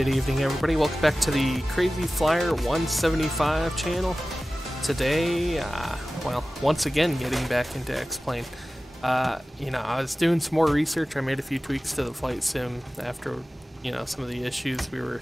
Good evening, everybody. Welcome back to the Crazy Flyer 175 channel. Today, uh, well, once again, getting back into X-Plane. Uh, you know, I was doing some more research. I made a few tweaks to the flight sim after, you know, some of the issues we were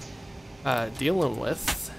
uh, dealing with.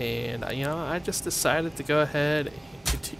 And, uh, you know, I just decided to go ahead and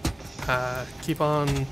uh, keep on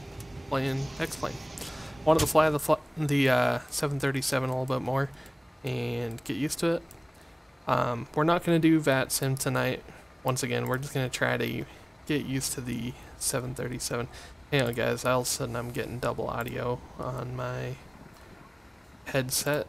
playing X-Plane. Wanted to fly the, fl the uh, 737 a little bit more and get used to it. Um, we're not going to do VATSIM tonight. Once again, we're just going to try to get used to the 737. Hang on guys, all of a sudden I'm getting double audio on my headset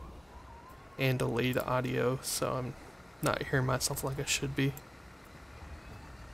and delayed audio, so I'm not hearing myself like I should be.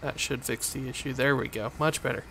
That should fix the issue. There we go. Much better.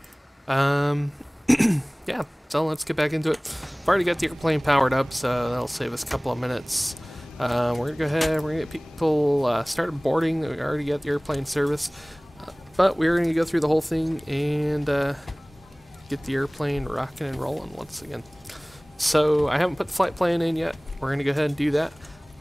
Um, yeah, so let's get back into it. I've already got the airplane powered up, so that'll save us a couple of minutes. Uh, we're gonna go ahead. We're gonna get people uh, started boarding. We already got the airplane service, uh, but we're gonna go through the whole thing and uh, get the airplane rocking and rolling once again. So I haven't put the flight plan in yet. We're gonna go ahead and do that.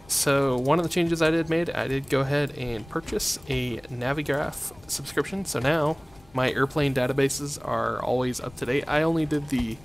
So one of the changes I did made, I did go ahead and purchase a Navigraph subscription. So now my airplane databases are always up to date. I only did the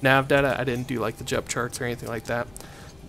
nav data. I didn't do like the JEP charts or anything like that.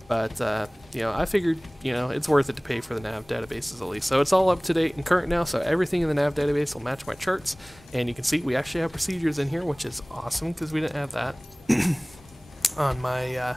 But, uh, you know, I figured, you know, it's worth it to pay for the nav databases at least. So it's all up to date and current now, so everything in the nav database will match my charts. And you can see we actually have procedures in here, which is awesome because we didn't have that on my uh,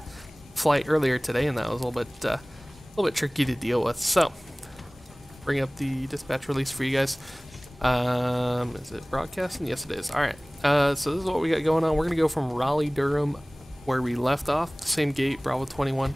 flight earlier today, and that was a little bit, uh, a little bit tricky to deal with. So, bring up the dispatch release for you guys. Um, is it broadcasting? Yes, it is. All right. Uh, so this is what we got going on. We're gonna go from Raleigh, Durham, where we left off, same gate, Bravo 21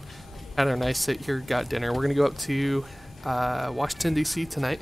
had our nice sit here, got dinner. We're going to go up to uh, Washington, D.C. tonight,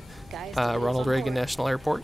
uh, Ronald Reagan National Airport.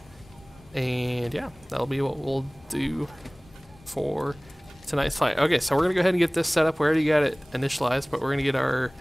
And yeah, that'll be what we'll do for tonight's flight. Okay, so we're going to go ahead and get this set up. We already got it initialized, but we're going to get our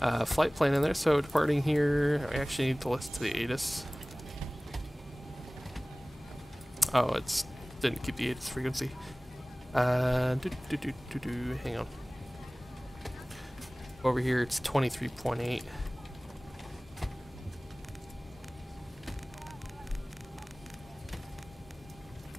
uh, flight plan in there. So departing here, I actually need to listen to the ATIS. Oh, it's didn't keep the ATIS frequency. Uh, do, do, do, do, do, hang on. Over here it's 23.8.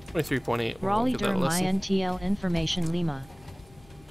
Twenty-three point eight. Raleigh Durham INTL information Lima.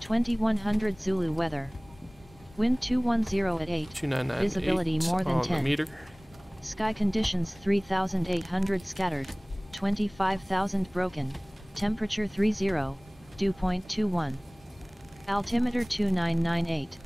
2100 Zulu weather. Wind 210 at 8. Visibility more than 10. Meter. Sky conditions 3800 scattered. 25,000 broken. Temperature 30. Dew point 21. Altimeter 2998.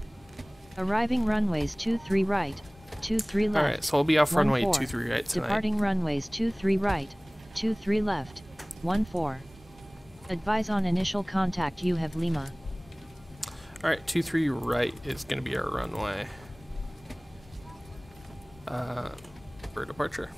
Arriving runways 23 right, 23 left. Alright, so we'll be off runway 23 right tonight. Departing runways 23 right, 23 left, 14. Advise on initial contact you have Lima. Alright, 23 right is going to be our runway. Uh, for departure.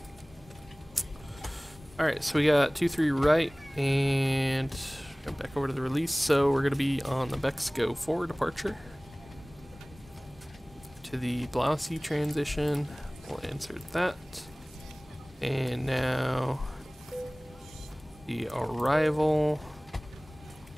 Alright, so we got 23 right and go back over to the release. So we're going to be on the Bexco for departure to the BLAUC transition. We'll insert that. And now the arrival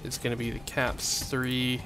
is going to be the CAPS 3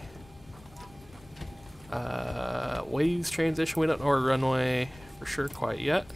uh, waves transition. We don't know our runway for sure quite yet.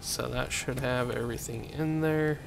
So that should have everything in there.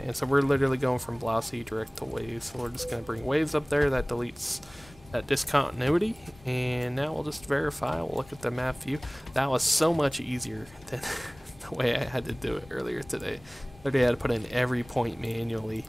And so we're literally going from BLAUC direct to waves. So we're just going to bring waves up there. That deletes that discontinuity and now we'll just verify. We'll look at the map view. That was so much easier than the way I had to do it earlier today. I had to put in every point manually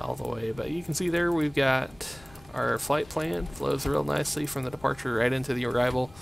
all the way. But you can see there we've got our flight plan flows real nicely from the departure right into the arrival.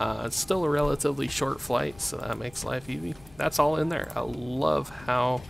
Uh, it's still a relatively short flight so that makes life easy. That's all in there. I love how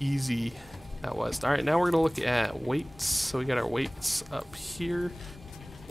easy that was. Alright now we're gonna look at weights. So we got our weights up here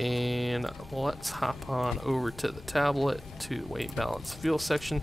and let's hop on over to the tablet to weight balance fuel section.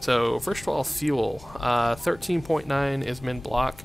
So first of all, fuel. 13.9 uh, is min block.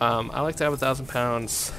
Um, I like to have a thousand pounds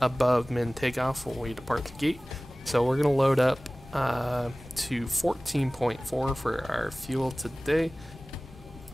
above min takeoff when we depart the gate. So we're gonna load up uh, to 14.4 for our fuel today.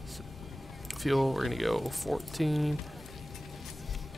So fuel, we're gonna go 14,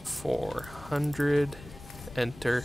400, enter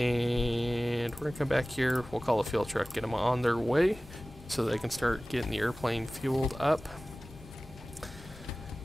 and we're gonna come back here. We'll call a fuel truck get them on their way so they can start getting the airplane fueled up.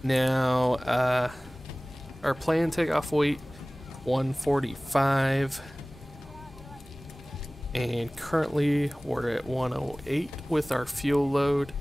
Now, uh, our planned takeoff weight 145 and currently we're at 108 with our fuel load.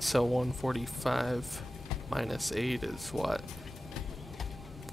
So 145 minus 8 is what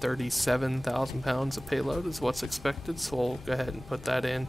37,000 pounds of payload is what's expected so we'll go ahead and put that in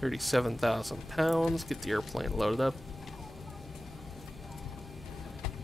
37,000 pounds get the airplane loaded up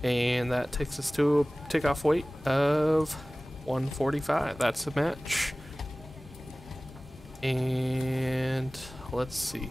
and that takes us to a takeoff weight of 145. That's a match. And let's see.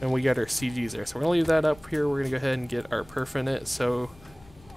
And we got our CGs there. So we're going to leave that up here. We're going to go ahead and get our perf in it. So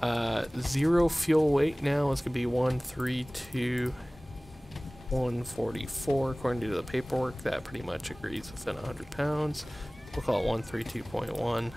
uh, zero fuel weight now is going to be 132. 144 according to the paperwork that pretty much agrees within 100 pounds we'll call it 132.1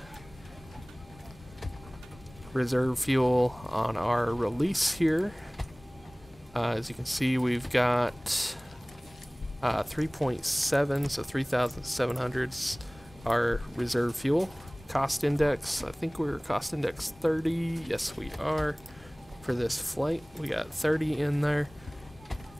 reserve fuel on our release here. Uh, as you can see, we've got uh, 3.7, so 3,700's our reserve fuel. Cost index, I think we're cost index 30. Yes, we are. For this flight, we got 30 in there.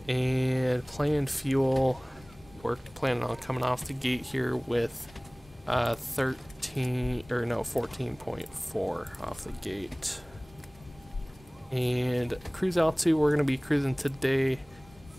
And planned fuel, we're planning on coming off the gate here with uh, 13, or no, 14.4 off the gate. And cruise altitude, we're going to be cruising today.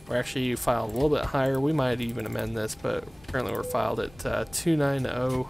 We're actually filed a little bit higher. We might even amend this, but currently we're filed at uh, 290.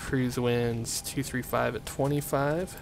Cruise winds 235 at 25.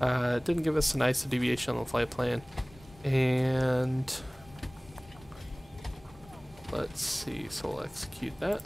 Uh, didn't give us a nice deviation on the flight plan. And Let's see, so we'll execute that.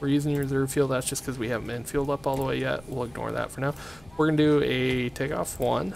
We're using reserve fuel, that's just because we haven't been fueled up all the way yet. We'll ignore that for now. We're to do a takeoff one.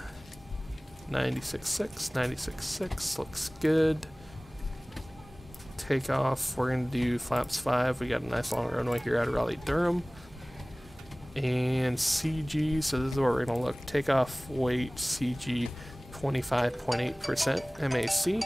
96.6, 96.6, looks good. Takeoff, we're going to do flaps 5. We got a nice long runway here out of Raleigh Durham. And CG, so this is where we're going to look. Takeoff weight CG 25.8% MAC.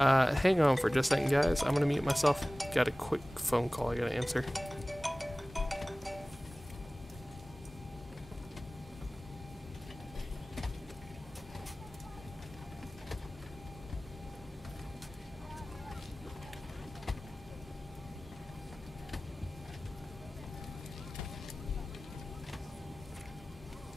Uh, hang on for just a second, guys. I'm gonna mute myself. Got a quick phone call I gotta answer.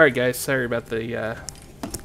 Alright guys, sorry about the uh,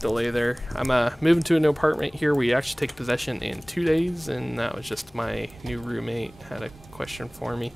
delay there. I'm uh, moving to a new apartment here. We actually take possession in two days, and that was just my new roommate had a question for me.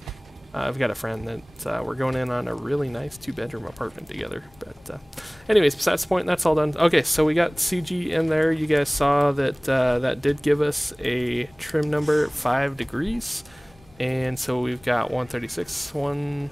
Uh, I've got a friend that uh, we're going in on a really nice two-bedroom apartment together. But uh, anyways, besides the point, that's all done. Okay, so we got CG in there. You guys saw that uh, that did give us a trim number, 5 degrees. And so we've got 136, one,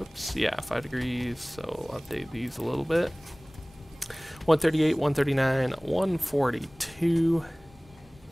oops, yeah, 5 degrees, so update these a little bit. 138, 139, 142,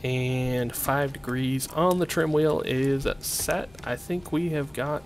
and 5 degrees on the trim wheel is set. I think we have got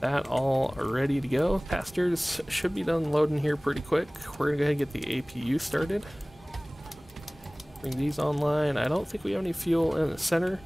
that all ready to go. Pastors should be done loading here pretty quick. We're going to go ahead and get the APU started. Bring these online. I don't think we have any fuel in the center.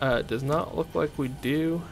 Uh, it does not look like we do.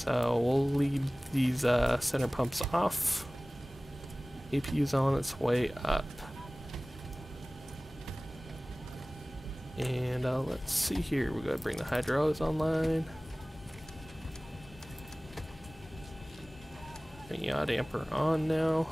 So we'll leave these uh, center pumps off. APU's on its way up. And uh, let's see here. We're to bring the hydraulics online. Bring yaw damper on now.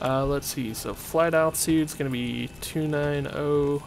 Uh, let's see, so flight altitude is going to be 290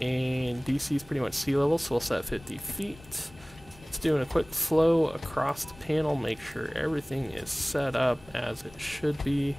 and DC is pretty much sea level, so we'll set 50 feet. It's doing a quick flow across the panel, make sure everything is set up as it should be.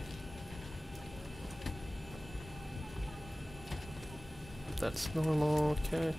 That's normal, okay.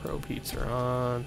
Probe heats are on.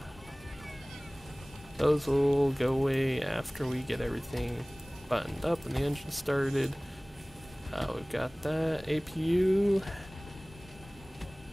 Those will go away after we get everything buttoned up and the engine started. Uh, we've got that. APU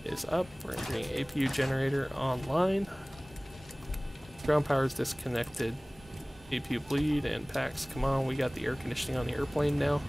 is up. We're entering APU generator online. Ground power is disconnected. APU bleed and packs. Come on, we got the air conditioning on the airplane now.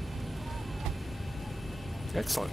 Excellent.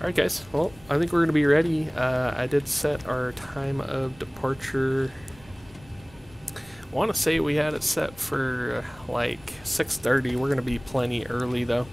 Alright guys, well, I think we're going to be ready. Uh, I did set our time of departure I want to say we had it set for uh, like 6.30. We're going to be plenty early though.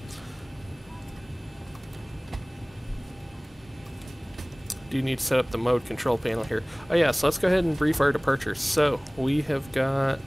Do need to set up the mode control panel here. Oh yeah, so let's go ahead and brief our departure. So we have got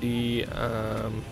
the, um,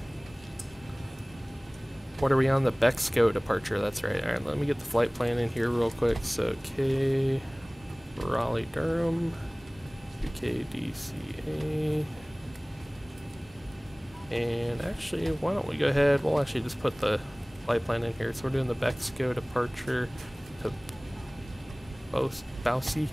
what are we on? The Bexco departure, that's right. Alright, let me get the flight plan in here real quick. So K, Raleigh Durham. UKDCA. And actually, why don't we go ahead, we'll actually just put the flight plan in here. So we're doing the Bexco departure to Boussy.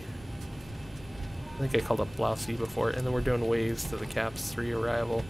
I think I called it Blousy before. And then we're doing waves to the CAPS 3 arrival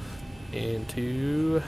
into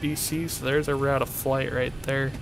DC. So there's our route of flight right there.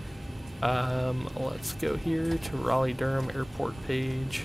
Um, let's go here to Raleigh-Durham Airport page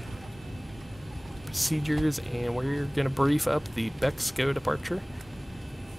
procedures and we're going to brief up the Bexco departure.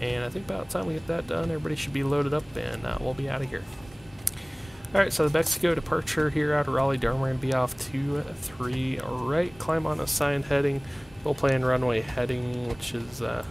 And I think about the time we get that done, everybody should be loaded up and uh, we'll be out of here. Alright, so the Bexco departure here out of Raleigh Durham, be off 2, 3, right, climb on assigned heading, we'll plan runway heading, which is uh,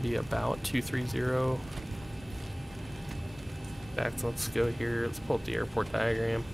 be about 230. Back, let's go here, let's pull up the airport diagram.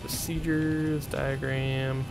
Procedures, diagram,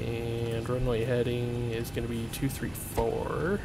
and runway heading is going to be 234.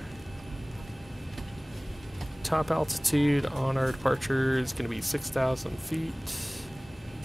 Top altitude on our departure is going to be 6,000 feet,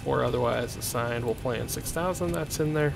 or otherwise assigned. We'll plan 6,000, that's in there.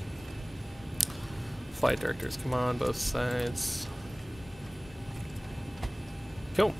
Flight directors come on both sides. Cool.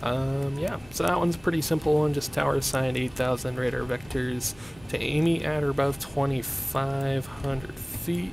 Um, yeah, so that one's a pretty simple one, just tower assigned 8,000 radar vectors to Amy at or above 2,500 feet,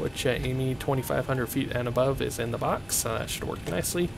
which uh, Amy 2,500 feet and above is in the box, so that should work nicely.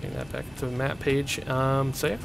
Bring that back to the map page. Um, so yeah,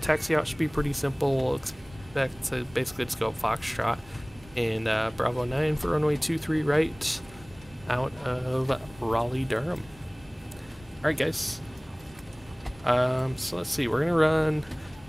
taxi out should be pretty simple. We'll expect to basically just go Foxtrot and uh, Bravo 9 for runway 23 right out of Raleigh-Durham. Alright guys, um, so let's see, we're going to run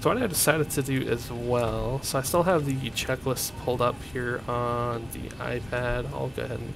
what I decided to do as well, so I still have the checklist pulled up here on the iPad. I'll go ahead and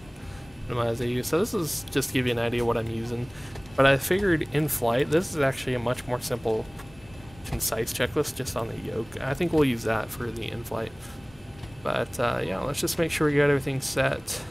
minimize AU. So this is just to give you an idea what I'm using. But I figured in flight, this is actually a much more simple, concise checklist just on the yoke. I think we'll use that for the in-flight. But uh, yeah, let's just make sure we got everything set.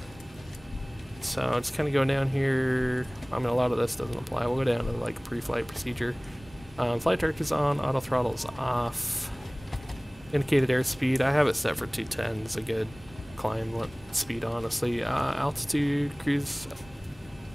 So just kind of go down here. I mean, a lot of this doesn't apply. We'll go down to like pre-flight procedure. Um, flight director is on, auto throttle is off. Indicated airspeed, I have it set for 210, it's a good climb speed honestly. Uh, altitude, cruise,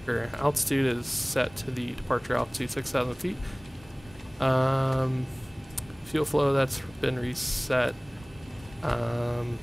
or altitude is set to the departure altitude 6,000 feet. Um, fuel flow, that's been reset. Um,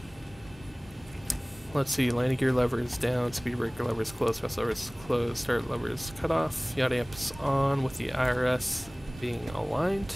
let's see, landing gear lever is down, speed breaker lever is closed, thrust lever is closed, start lever is cut off, yaw damper on with the IRS being aligned.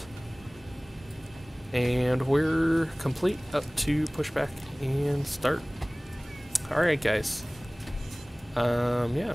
And we're complete up to pushback and start. Alright guys. Um, yeah.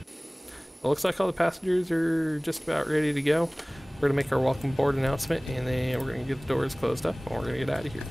It looks like all the passengers are just about ready to go. We're going to make our welcome board announcement and then we're going to get the doors closed up and we're going to get out of here.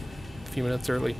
A few minutes early.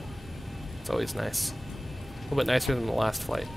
It's always nice. A little bit nicer than the last flight.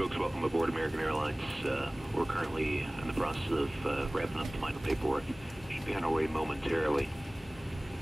Folks, welcome aboard American Airlines. Uh, we're currently in the process of uh, wrapping up the final paperwork. Should be on our way momentarily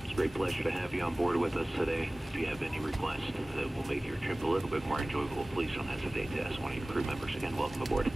It's a great pleasure to have you on board with us today. If you have any requests that will make your trip a little bit more enjoyable, please don't hesitate to ask one of your crew members. Again, welcome aboard.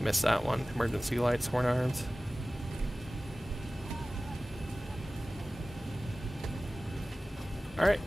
Missed that one. Emergency lights, horn arms. Alright.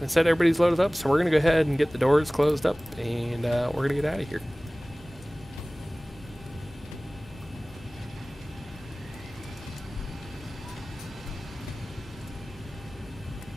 Instead, everybody's loaded up, so we're going to go ahead and get the doors closed up, and uh, we're going to get out of here.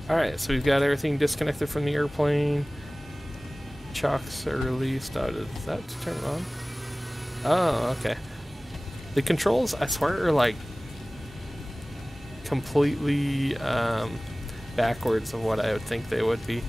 Alright, so we've got everything disconnected from the airplane. Chocks are released. out of that to turn on? Oh, okay. The controls, I swear, are like completely um, backwards of what I would think they would be.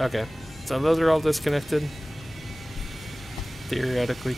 Okay, so those are all disconnected, theoretically.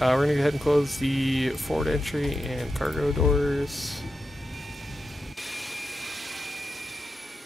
Uh, we're to go ahead and close the forward entry and cargo doors.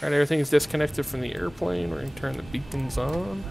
Alright, everything's disconnected from the airplane. We're to turn the beacons on.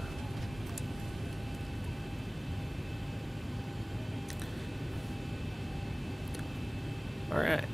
Alright.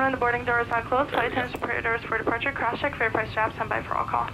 Ladies and the boarding door is now closed. Flight attendants prepare doors for departure. Cross check, verify straps, stand by for all call.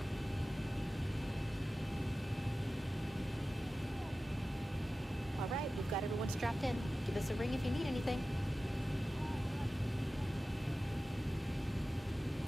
Alright, we've got everyone strapped in. Give us a ring if you need anything.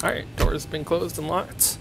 Alright, door's been closed and locked.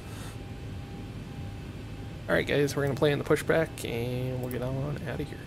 Alright guys, we're going to play in the pushback and we'll get on out of here.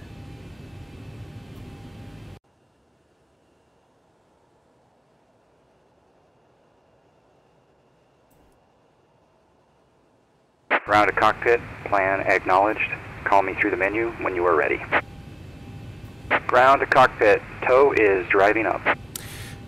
Ground to cockpit, plan acknowledged. Call me through the menu when you are ready. Ground to cockpit, tow is driving up.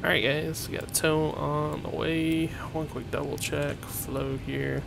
Alright guys, we got tow on the way. One quick double check, flow here.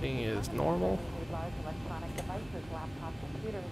Thing is normal. electronic devices, laptop computers,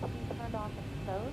turned off and stowed.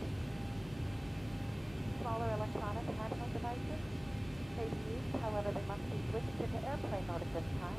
Smaller electronic handheld devices may be used, however they must be switched into airplane mode at this time,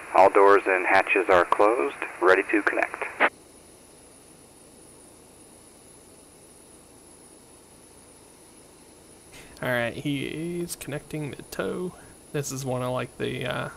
all doors and hatches are closed, ready to connect. Alright, he is connecting the tow. This is one of like the, uh,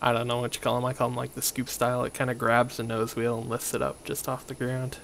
I don't know what you call them. I call them like the scoop style. It kind of grabs the nose wheel and lifts it up just off the ground.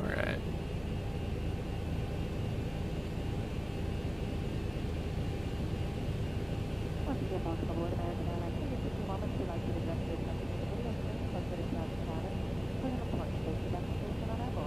Alright.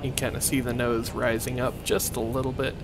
You can kind of see the nose rising up just a little bit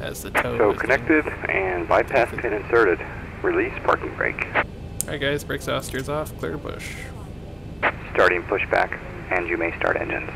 as the tow So connected and bypass pin inserted. Release parking brake. Alright guys, brakes off, steers off, clear bush. Starting pushback, and you may start engines.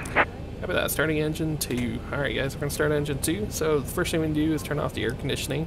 Copy that, starting engine 2. Alright guys, we're going to start engine 2. So the first thing we do is turn off the air conditioning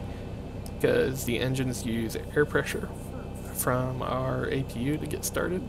because the engines use air pressure from our APU to get started.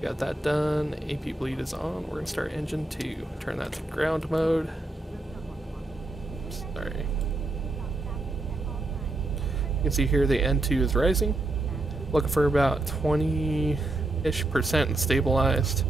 Got that done. AP bleed is on. We're going to start engine 2. Turn that to ground mode. Sorry. You can see here the N2 is rising. Looking for about 20-ish percent stabilized.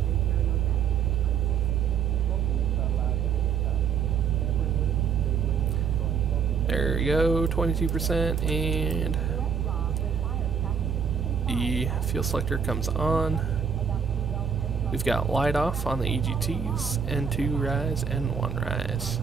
There we go, 22% and the fuel selector comes on. We've got light off on the EGTs, N2 rise, N1 rise.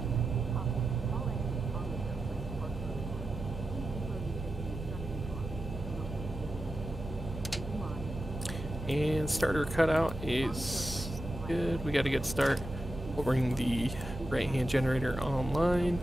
And starter cutout is good. We got a good start. We'll bring the right hand generator online.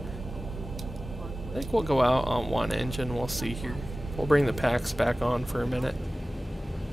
I think we'll go out on one engine. We'll see here. We'll bring the packs back on for a minute.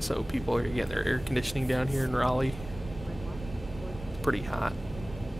So people are getting their air conditioning down here in Raleigh. It's pretty hot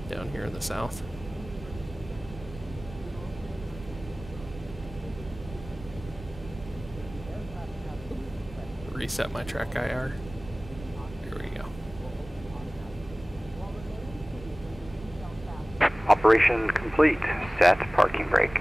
down here in the south. Reset my track IR. There we go. Operation complete. Set parking brake.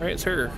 Alright, sir.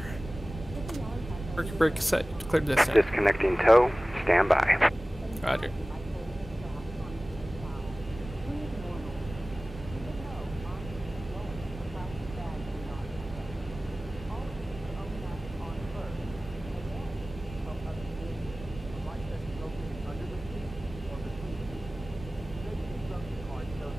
Parking brake set. Clear distance. Disconnecting tow. Stand by. Roger.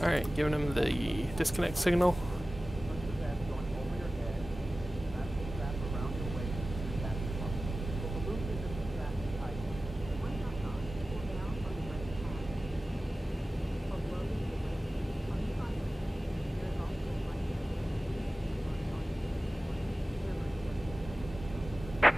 Alright, giving him the disconnect signal.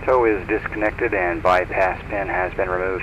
Tow is disconnected and bypass pin has been removed.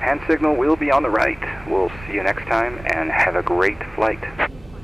Hand signal will be on the right. We'll see you next time and have a great flight.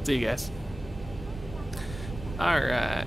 See you guys. Alright.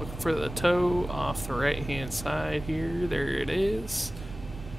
Looking for the tow off the right hand side here. There it is.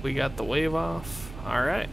We got the wave off. Alright.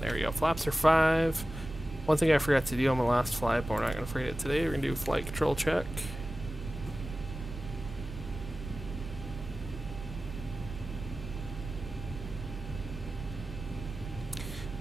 There we go. Flaps are five. One thing I forgot to do on my last flight, but we're not going to forget it today. We're going to do flight control check.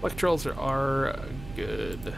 Electrols are good.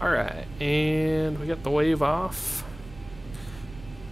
Alright, and we got the wave off.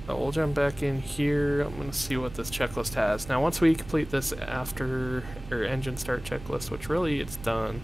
So we'll jump back in here. I'm going to see what this checklist has. Now once we complete this after, or engine start checklist, which really it's done.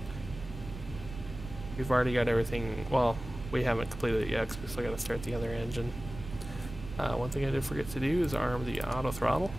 We've already got everything, well, we haven't completed it yet because we still got to start the other engine. Uh, one thing I did forget to do is arm the auto throttle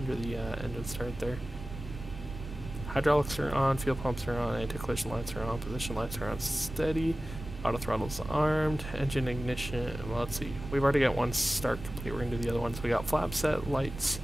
under the uh, engine start there. Hydraulics are on, fuel pumps are on, anti-collision lights are on, position lights are on steady, auto throttle's armed, engine ignition, well let's see, we've already got one start complete, we're going to do the other one, so We got flap set, lights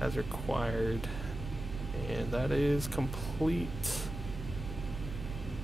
as required, and that is complete.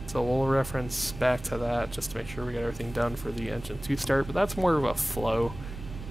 So we'll reference back to that just to make sure we got everything done for the engine to start, but that's more of a flow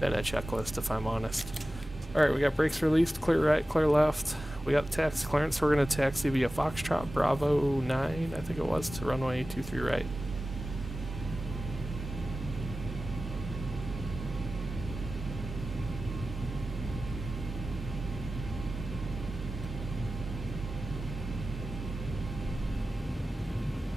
than a checklist if I'm honest. Alright, we got brakes released, clear right, clear left. We got the taxi clearance, so we're going to taxi via Foxtrot Bravo 9, I think it was, to runway 23 right.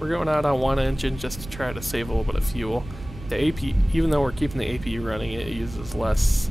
We're going out on one engine just to try to save a little bit of fuel. The AP, even though we're keeping the AP running, it uses less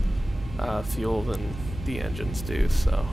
uh, fuel than the engines do, so.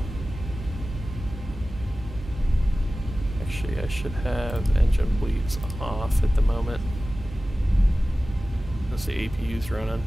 Actually, I should have engine bleeds off at the moment. As the APU's running.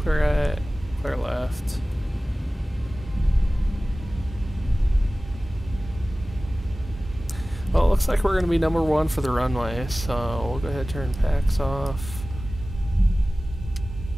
Clear right, clear left. Well, it looks like we're going to be number one for the runway, so we'll go ahead and turn packs off.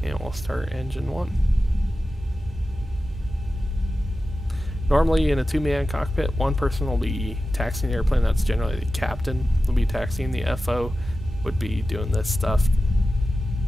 And we'll start engine one. Normally in a two-man cockpit, one person will be taxiing the airplane, that's generally the captain, will be taxiing the FO, would be doing this stuff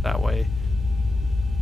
that way.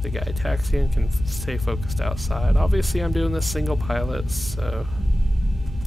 the guy taxiing can stay focused outside. Obviously, I'm doing this single pilot, so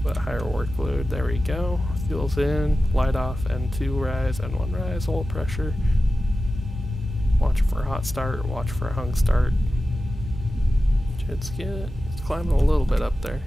but higher workload. There we go. Fuel's in, light off, N2 rise, N1 rise, oil pressure. Watch for a hot start, watch for a hung start. Jet ski, it's climbing a little bit up there.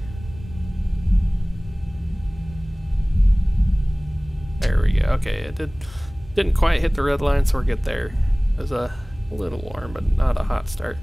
There we go. Okay, it did didn't quite hit the red line, so we're good there. It was a little warm, but not a hot start.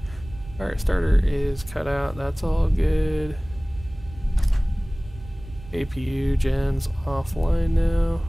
Alright, starter is cut out. That's all good. APU gens offline now.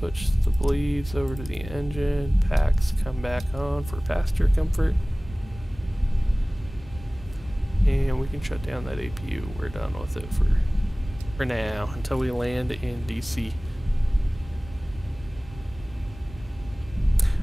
Push the bleeds over to the engine. Packs come back on for passenger comfort. And we can shut down that APU. We're done with it for, for now until we land in DC.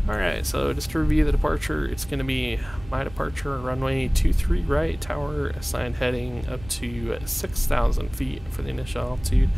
Alright, so just to review the departure, it's going to be my departure runway 23 right, tower assigned heading up to 6,000 feet for the initial altitude.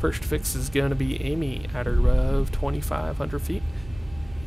First fix is going to be Amy at her above 2,500 feet.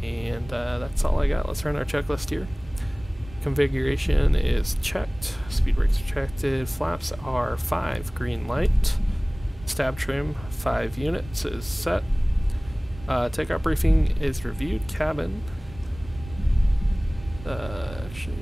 And uh, that's all I got. Let's run our checklist here. Configuration is checked, speed brakes are checked, flaps are 5 green light, stab trim 5 units is set, uh, takeoff briefing is reviewed. Cabin. Uh, actually,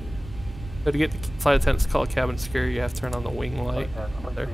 but to get the flight attendants to call cabin security, you have to turn on the wing light. There.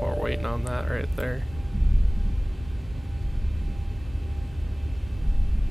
We're waiting on that right there.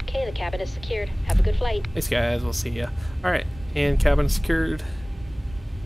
Okay, the cabin is secured. Have a good flight. Thanks, guys. We'll see ya. All right, and cabin secured.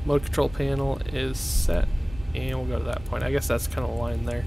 Mode control panel is set, and we'll go to that point. I guess that's kind of the line there.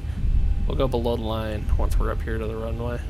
We'll go below the line once we're up here to the runway.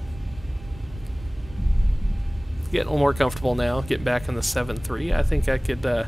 Getting a little more comfortable now, getting back in the 7.3. I think I could, uh,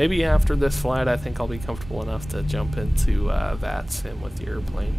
maybe after this flight, I think I'll be comfortable enough to jump into uh, VATSIM with the airplane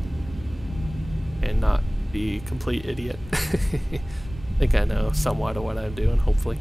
and not be a complete idiot. I think I know somewhat of what I'm doing, hopefully.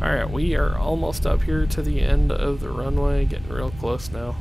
Alright, we are almost up here to the end of the runway, getting real close now.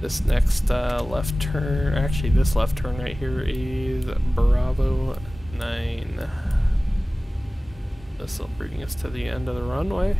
This next uh, left turn, actually this left turn right here is Bravo 9. This will bring us to the end of the runway.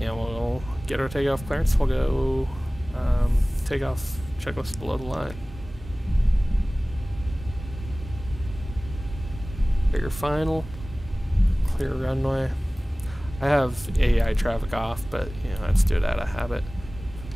And we'll get our takeoff clearance. We'll go um, takeoff checklist below the line. Clear final. Clear runway. I have AI traffic off, but you know, let's do it out of habit.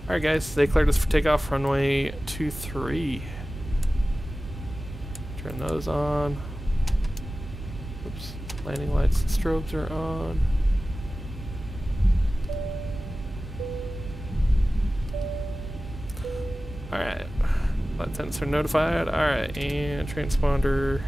Alright guys, they cleared us for takeoff runway 23. Turn those on. Oops. Landing lights and strobes are on. Alright. Lieutenants are notified. Alright, and transponder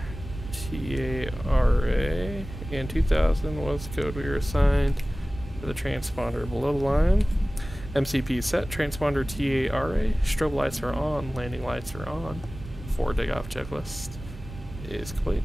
TA/RA. And 2000 was the code we were assigned for the transponder below the line. MCP set, transponder TA/RA. Strobe lights are on, landing lights are on. Four takeoff checklist is complete.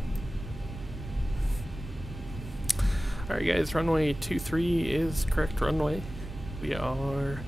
Alright guys, runway 23 is correct runway. We are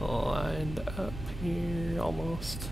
lined up here almost.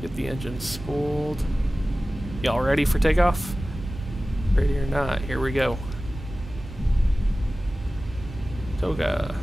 Get the engine spooled. Y'all ready for takeoff? Ready or not, here we go. TOGA.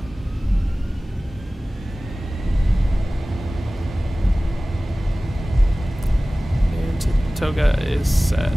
And TOGA is set.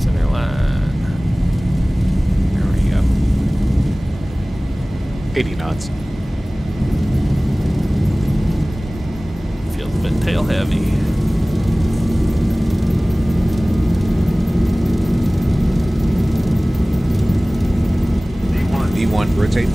Center line. 80 knots. Bit tail heavy. V1. V1, rotate.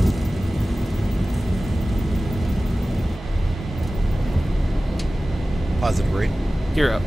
Positive rate. Gear up.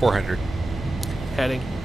400. heading.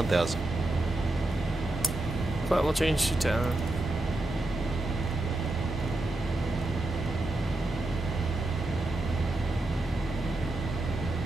One thousand. But we'll change to ten.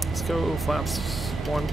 Let's go flaps one.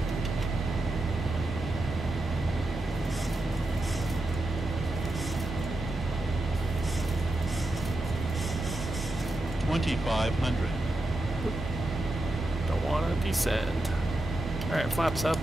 Twenty-five hundred. Don't want to descend. All right, flaps up.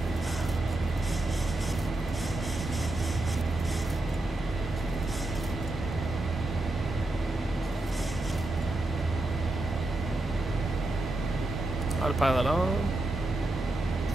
Autopilot on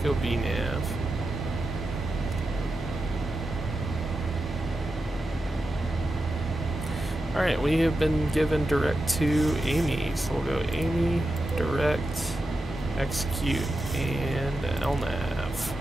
go VNav. Alright, we have been given direct to Amy, so we'll go Amy, direct, execute, and LNAV.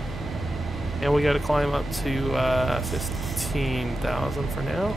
And we gotta climb up to uh, 15,000 for now.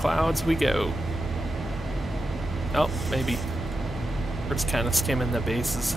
Clouds we go. Oh, maybe. We're just kind of skimming the bases.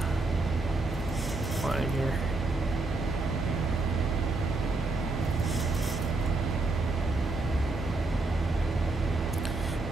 Flying here.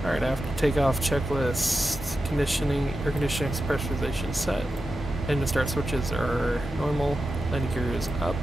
Alright, after takeoff checklist, conditioning, air conditioning, pressurization set. Engine start switches are normal, landing gear is up,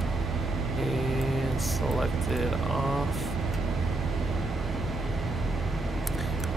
and selected off.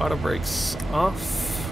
Auto brakes off.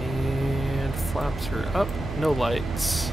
And flaps are up. No lights.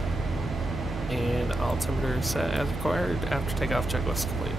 And altimeter set as required after takeoff checklist complete.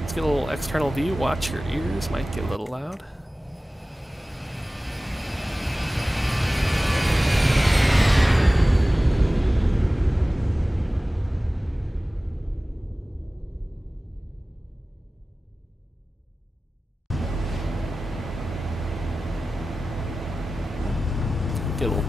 Let's get a little external view. Watch your ears, might get a little loud.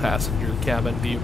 Passenger cabin view.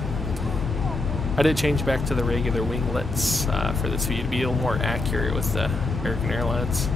I did change back to the regular winglets uh, for this view to be a little more accurate with the American Airlines.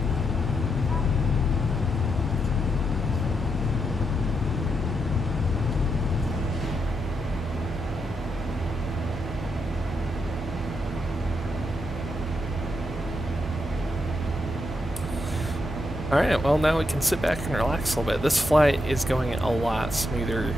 Alright, well now we can sit back and relax a little bit. This flight is going a lot smoother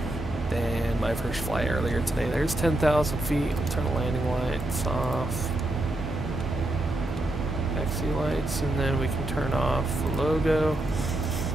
than my first flight earlier today. There's 10,000 feet. I'll turn the landing lights off. Taxi lights, and then we can turn off the logo,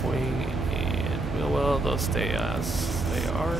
wing, and wheel well. They'll stay as they are.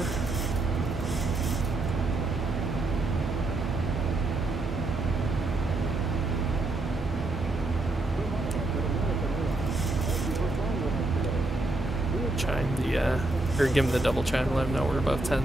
Chime the uh, or give him the double channel, him know we're above 10.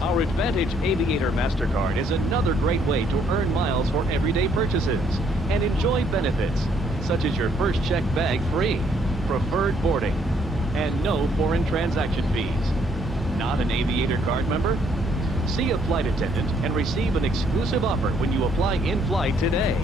Our AAdvantage Aviator MasterCard is another great way to earn miles for everyday purchases and enjoy benefits, such as your first check bag free preferred boarding, and no foreign transaction fees. Not an Aviator card member? See a flight attendant and receive an exclusive offer when you apply in-flight today.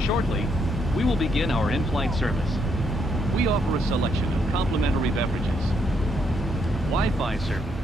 Shortly, we will begin our in-flight service. We offer a selection of complimentary beverages, Wi-Fi service,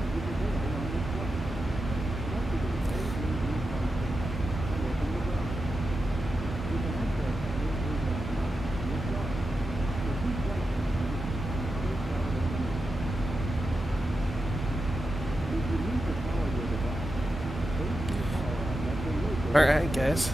Alright, guys.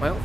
Well,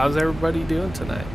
how's everybody doing tonight?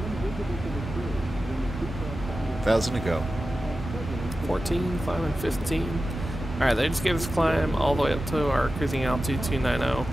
Thousand to go. 14, climbing 15. Alright, they just gave us climb all the way up to our cruising altitude 290.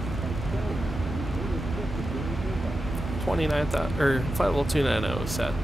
29,000, or flight level 290 set.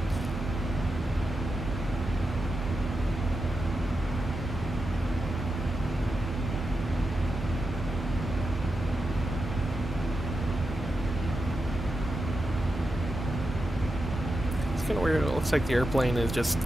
It's kind of weird, it looks like the airplane is just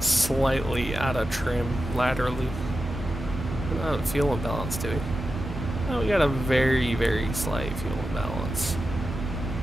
slightly out of trim laterally. We don't fuel imbalance, do we? Oh, we got a very, very slight fuel imbalance.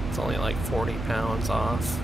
It's only like 40 pounds off.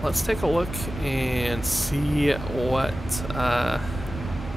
Well, let's take a look and see what uh,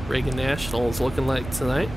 Reagan National is looking like tonight.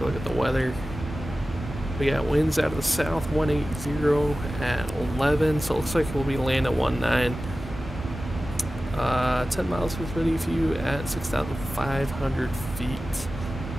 look at the weather. We got winds out of the south, 180 at 11, so it looks like we'll be landing at 19. Uh, 10 miles visibility view at 6,500 feet.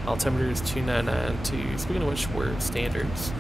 Altimeter is 2992. Speaking of which, we're standards.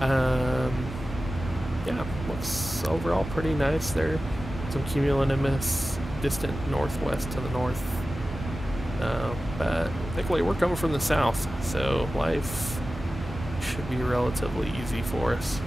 Um, yeah, looks overall pretty nice there. Some cumulonimbus distant northwest to the north. Uh, but thankfully we're coming from the south, so life should be relatively easy for us.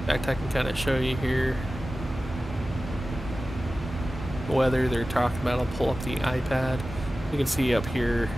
In fact, I can kind of show you here weather they're talking about. I'll pull up the iPad. You can see up here,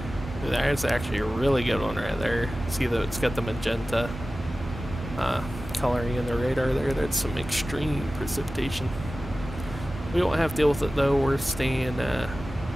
there's actually a really good one right there. See that it's got the magenta uh, coloring in the radar there. That's some extreme precipitation. We won't have to deal with it though. We're staying uh,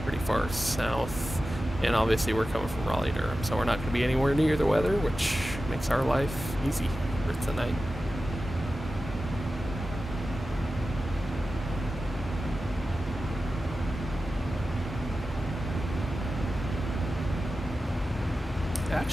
pretty far south. And obviously we're coming from Raleigh, Durham, so we're not going to be anywhere near the weather, which makes our life easy for tonight.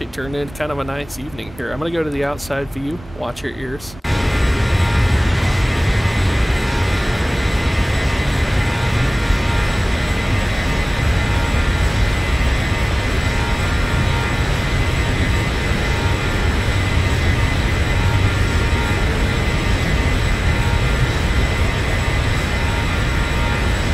Actually turned into kind of a nice evening here. I'm going to go to the outside view, watch your ears.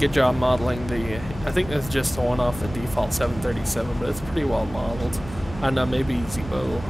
Good job modeling the, I think that's just the one off the default 737, but it's pretty well modeled. I know, maybe Zibo,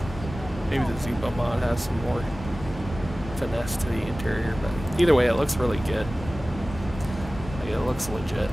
maybe the Zibo mod has some more finesse to the interior, but either way, it looks really good. Like, it looks legit.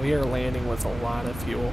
We are landing with a lot of fuel.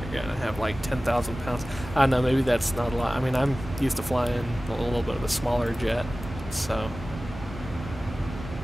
We're gonna have like 10,000 pounds. I don't know, maybe that's not a lot. I mean, I'm used to flying a little bit of a smaller jet, so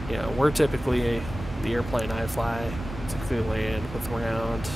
you know, we're typically the airplane I fly typically land with around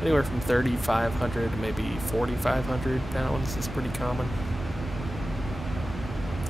anywhere from 3,500 to maybe 4,500 pounds is pretty common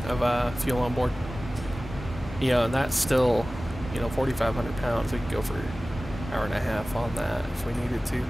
of uh, fuel on board. You know, and that's still, you know, 4,500 pounds. We could go for an hour and a half on that if we needed to.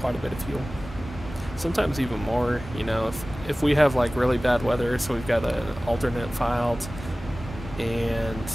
Quite a bit of fuel. Sometimes even more, you know, if, if we have like really bad weather, so we've got an alternate filed, and,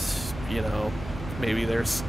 you know, maybe there's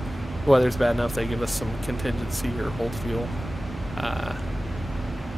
weather's bad enough they give us some contingency or hold fuel. Uh,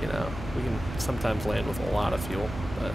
you know, we can sometimes land with a lot of fuel, but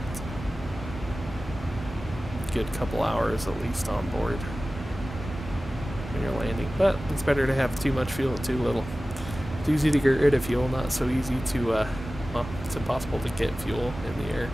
good couple hours at least on board when you're landing. But it's better to have too much fuel than too little. It's easy to get rid of fuel, not so easy to, uh, well, it's impossible to get fuel in the air.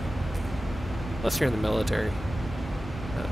Unless you're in the military. Uh,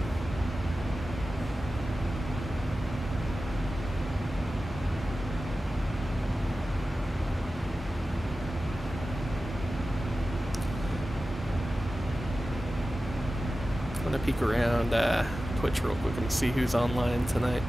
peek around uh, Twitch real quick and see who's online tonight.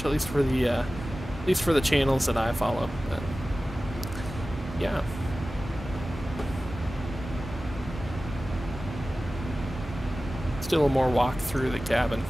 Twitch, at least for the uh, at least for the channels that I follow. But, yeah. Little more walk through the cabin.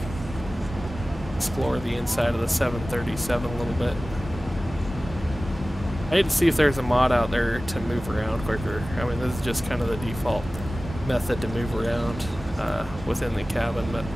Explore the inside of the 737 a little bit. I need to see if there's a mod out there to move around quicker. I mean, this is just kind of the default method to move around uh, within the cabin, but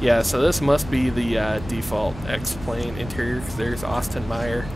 yeah, so this must be the uh, default X-Plane interior because there's Austin Meyer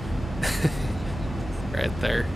right there.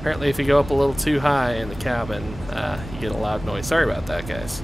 Apparently if you go up a little too high in the cabin, uh, you get a loud noise. Sorry about that, guys.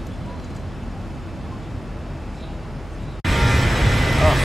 Oh,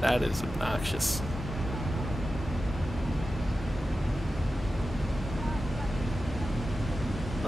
that is obnoxious.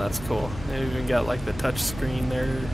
That's cool. They've even got like the touch screen there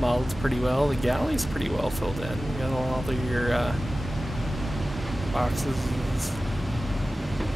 modeled pretty well. The galley's pretty well filled in. You got all of your uh, boxes.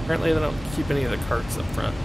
Apparently they don't keep any of the carts up front.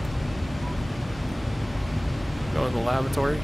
Go in the lavatory.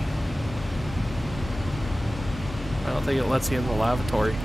I don't think it lets you in the lavatory.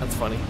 That's funny.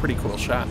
pretty cool shot.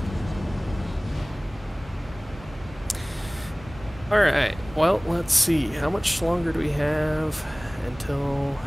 Alright, well, let's see. How much longer do we have until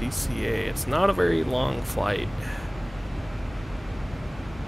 DCA? It's not a very long flight.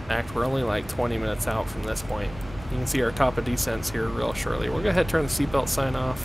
In fact, we're only like 20 minutes out from this point. You can see our top of descents here real shortly. We'll go ahead turn the seatbelt sign off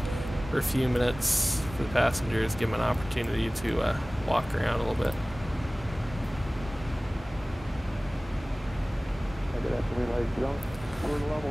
for a few minutes for the passengers, give them an opportunity to uh, walk around a little bit.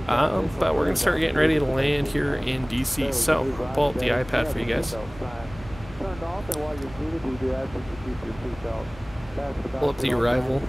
Um, but we're going to start getting ready to land here in DC. So, pull up the iPad for you guys. Pull up the arrival.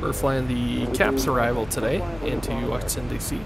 We're flying the CAPS arrival today into Washington, D.C.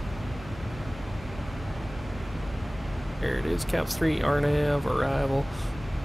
There it is, CAPS 3 RNAV arrival.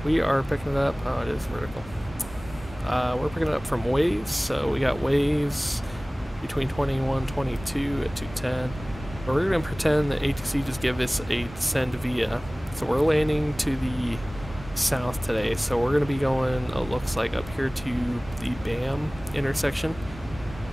We are picking it up. Oh, it is vertical. Uh, we're picking it up from Waves, so we got Waves between 21 22 at 210. But we're going to pretend that ATC just give us a send via. So we're landing to the south today. So we're going to be going, it looks like, up here to the BAM intersection.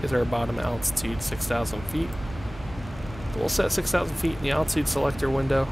Is our bottom altitude 6,000 feet. We'll set 6,000 feet in the altitude selector window.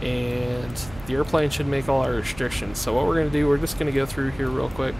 And the airplane should make all our restrictions. So what we're going to do, we're just going to go through here real quick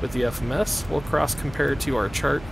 with the FMS. We'll cross compare to our chart.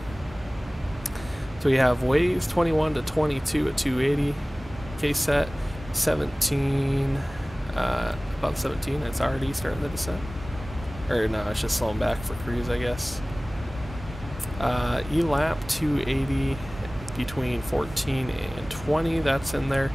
So we have waves 21 to 22 at 280, K set 17 uh, uh, about 17. It's already starting the descent. Or no, it's just slowing back for cruise, I guess. Uh, ELAP 280 between 14 and 20, that's in there.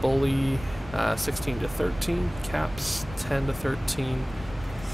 Bully uh, 16 to 13, Caps 10 to 13.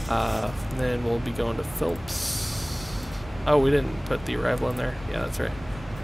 Uh, then we'll be going to Phillips. Oh, we didn't put the arrival in there. Yeah, that's right.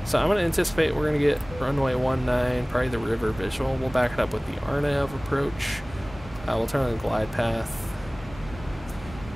So I'm going to anticipate we're going to get runway 19, probably the river visual. We'll back it up with the RNAV approach. Uh, we'll turn on the glide path.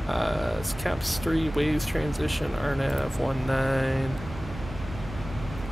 Uh, it's caps 3, waves transition, RNAV 19.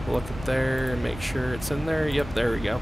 Look up there and make sure it's in there. Yep, there we go.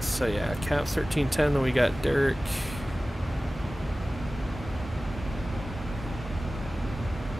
So yeah, caps 1310, then we got Derek.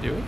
Do we?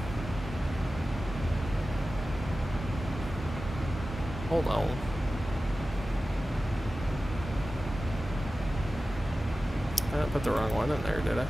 Hold on. I put the wrong one in there, did I?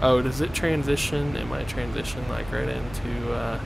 Oh, does it transition? It might transition like right into, uh...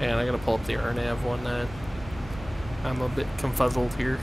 And I gotta pull up the RNAV one then. I'm a bit confuzzled here.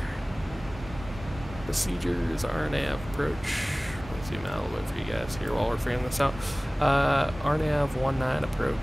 Procedures, RNAV approach. Let's zoom out a little bit for you guys here while we're figuring this out. Uh, RNAV 19 approach.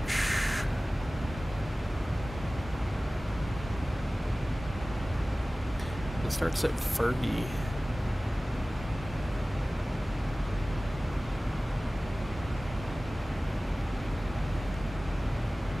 It starts at Fergie.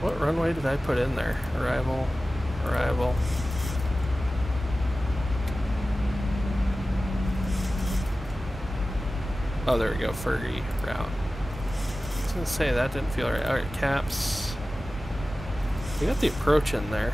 What runway did I put in there? Arrival, arrival. Oh, there we go, Fergie route. I was gonna say, that didn't feel right. Alright, caps. We got the approach in there.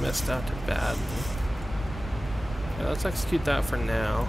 missed out to bad. Yeah, let's execute that for now.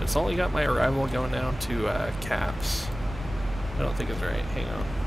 It's only got my arrival going down to uh, caps. I don't think it's right. Hang on.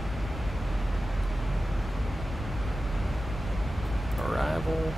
Arrival,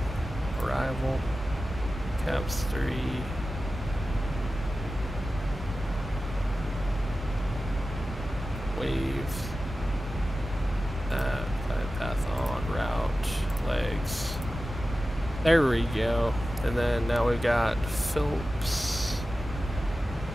arrival, caps 3. Wave. Uh, path on, route, legs. There we go. And then now we've got Phillips.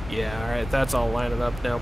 Yeah, alright, that's all lining up now.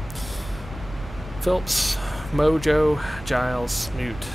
Phillips, Mojo, Giles, Smoot,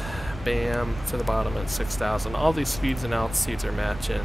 Bam for the bottom at 6,000. All these speeds and altitudes are matching.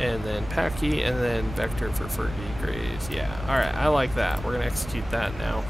And then Packy, and then Vector for Fergie Grays. Yeah, alright, I like that. We're going to execute that now.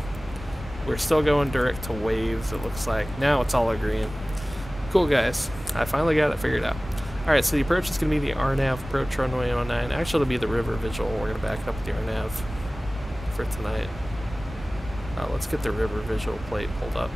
We're still going direct to waves, it looks like. Now it's all agreeing. Cool, guys. I finally got it figured out. Alright, so the approach is going to be the RNAV approach runway 09. Actually, it'll be the river visual. We're going to back it up with the RNAV for tonight. Uh, let's get the river visual plate pulled up.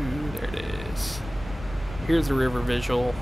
Ooh, there it is. Here's the river visual.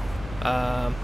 Um,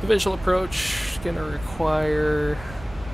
the visual approach is going to require...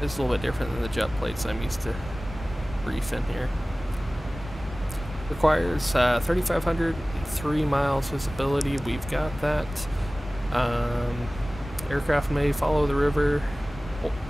It's a little bit different than the jet plates I'm used to briefing here. Requires uh, 3,500, 3 miles visibility. We've got that. Um, aircraft may follow the river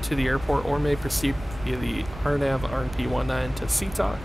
to the airport or may proceed via the RNAV RNP-19 to SeaTalk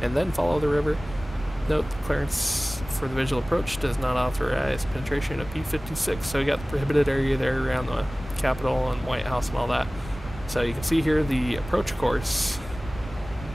and then follow the river. Note the clearance for the visual approach does not authorize penetration of P-56, so we got the prohibited area there around the Capitol and White House and all that. So you can see here the approach course.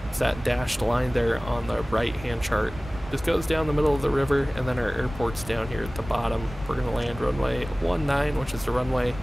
It's that dashed line there on the right-hand chart. Just goes down the middle of the river, and then our airport's down here at the bottom. We're going to land runway 19, which is the runway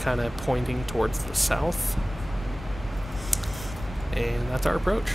kind of pointing towards the south. And that's our approach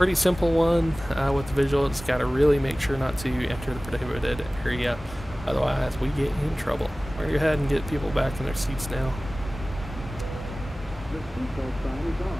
pretty simple one uh, with the visual. It's got to really make sure not to enter the prohibited area. Otherwise, we get in trouble. We're going to go ahead and get people back in their seats now. The seatbelt sign is on.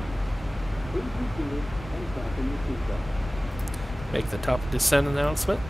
Please be and fasten your seatbelt. Make the top descent announcement.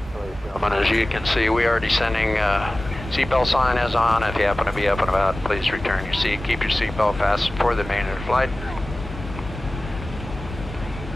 Gentlemen, as you can see, we are descending. Uh, seatbelt sign is on. If you happen to be up and about, please return your seat. Keep your seatbelt fastened for the main of the flight.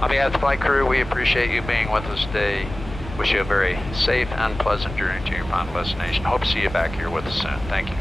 On behalf of the flight crew, we appreciate you being with us today. Wish you a very safe and pleasant journey to your final destination. Hope to see you back here with us soon. Thank you.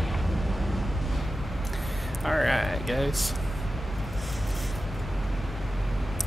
Alright, guys.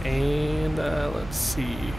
And uh, let's see.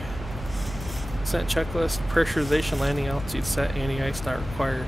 Set checklist, pressurization, landing altitude set, anti-ice not required.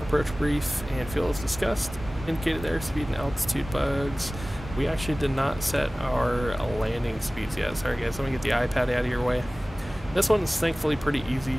Approach brief and fuel is discussed. Indicated airspeed and altitude bugs. We actually did not set our landing speeds yet. Sorry guys, let me get the iPad out of your way. This one's thankfully pretty easy.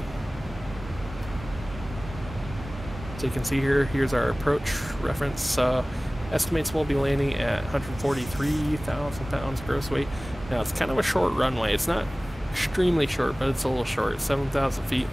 So you can see here, here's our approach reference. Uh, estimates we'll be landing at 143,000 pounds gross weight. Now it's kind of a short runway. It's not extremely short, but it's a little short, 7,000 feet.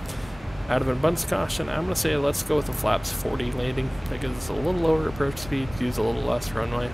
Out of abundance of caution, I'm going to say let's go with the flaps 40 landing That gives us a little lower approach speed, use a little less runway.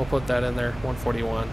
We'll put that in there, 141.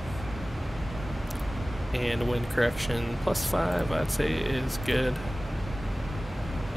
And wind correction plus 5, I'd say is good.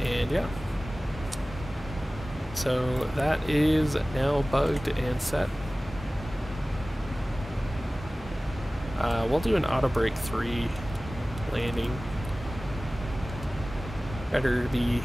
And yeah. So that is now bugged and set. Uh, we'll do an auto brake 3 landing. Better be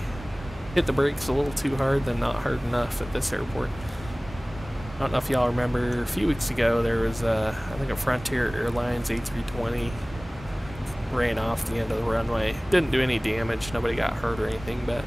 hit the brakes a little too hard than not hard enough at this airport. I don't know if y'all remember, a few weeks ago there was, a, I think a Frontier Airlines A320 ran off the end of the runway. Didn't do any damage, nobody got hurt or anything, but,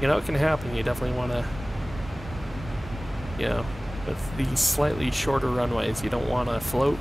you know, it can happen. You definitely want to, you know, with these slightly shorter runways, you don't want to float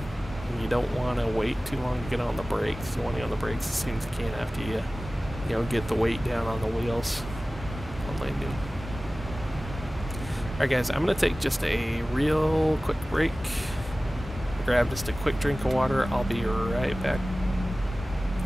and you don't want to wait too long to get on the brakes. You want to get on the brakes as soon as you can after you, you know, get the weight down on the wheels on landing. Alright guys, I'm going to take just a real quick break. Grab just a quick drink of water. I'll be right back.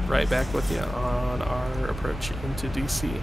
Right back with you on our approach into DC.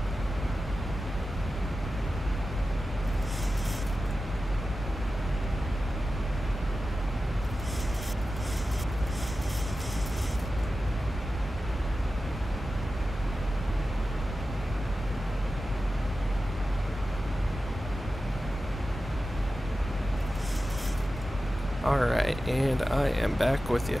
Alright, and I am back with you.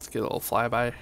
Let's get a little flyby.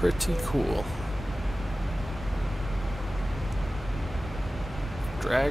Pretty cool.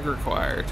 Required.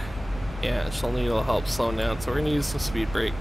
Yeah, she'll need a little help slowing down, so we're gonna use some speed brake.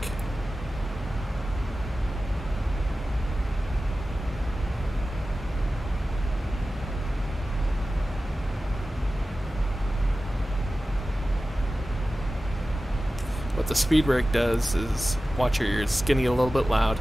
What the speed brake does is, watch your ears, getting a little bit loud.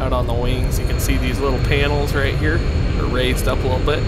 Out on the wings, you can see these little panels right here. They're raised up a little bit.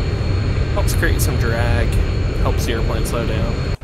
Helps create some drag helps the airplane slow down.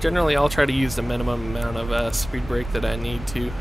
Generally, I'll try to use the minimum amount of uh, speed brake that I need to.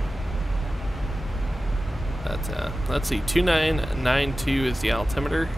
But, uh, let's see, 2992 is the altimeter.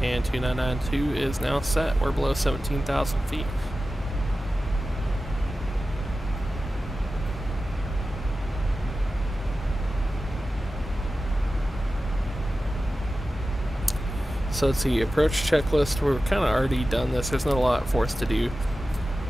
And 2992 is now set. We're below 17,000 feet. So let's see, approach checklist, we're kind of already done this, there's not a lot for us to do.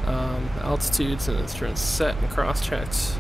Um, altitudes and instruments set and cross-checked.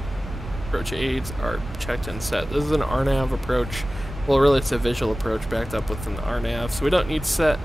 Approach aids are checked and set. This is an RNAV approach. Well, really it's a visual approach backed up with an RNAV, so we don't need set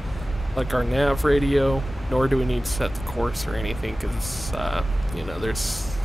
like our nav radio, nor do we need to set the course or anything, because, uh, you know, there's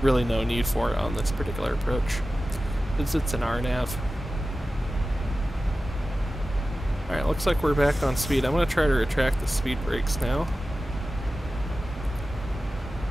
really no need for it on this particular approach, since it's an RNAV. Alright, looks like we're back on speed. I'm going to try to retract the speed brakes now.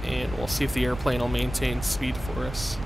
And we'll see if the airplane will maintain speed for us.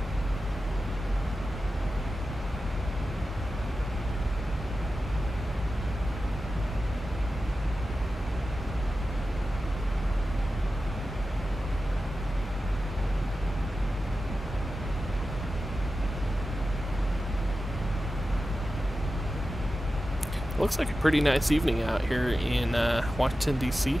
Looks like a pretty nice evening out here in uh, Washington, D.C.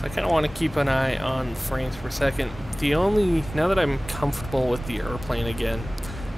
So I kind of want to keep an eye on frames per second. The only, now that I'm comfortable with the airplane again,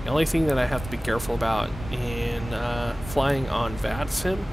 the only thing that I have to be careful about in uh, flying on VATSIM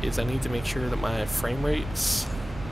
is I need to make sure that my frame rates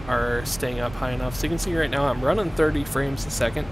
are staying up high enough. So you can see right now I'm running 30 frames a second.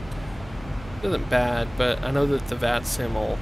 Isn't bad, but I know that the VATSIM will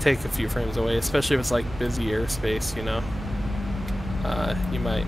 take a few frames away, especially if it's like busy airspace, you know. Uh, you might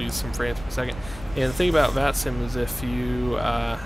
lose some frames per second. And the thing about VATSIM is if you uh,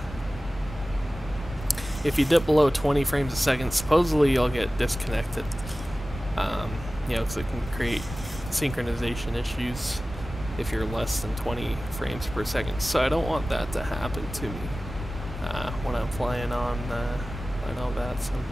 if you dip below 20 frames a second, supposedly you'll get disconnected. Um, you know, because it can create synchronization issues if you're less than 20 frames per second. So I don't want that to happen to me uh, when I'm flying on uh, on VATSIM.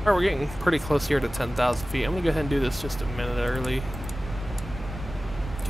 Alright, we're getting pretty close here to 10,000 feet. I'm going to go ahead and do this just a minute early.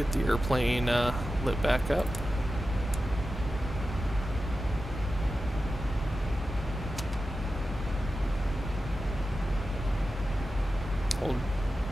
Get the airplane uh, lit back up. We'll,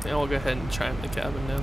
yeah, we'll go ahead and chime the cabin now.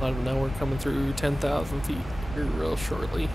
Let them know we're coming through 10,000 feet here real shortly.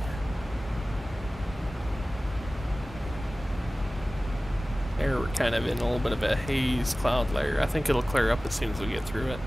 There we're kind of in a little bit of a haze cloud layer. I think it'll clear up as soon as we get through it.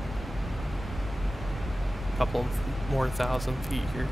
Couple more thousand feet here.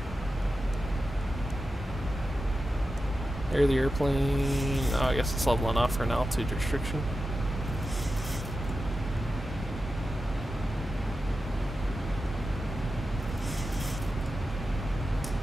There the airplane. Oh, I guess it's leveling off for an altitude restriction.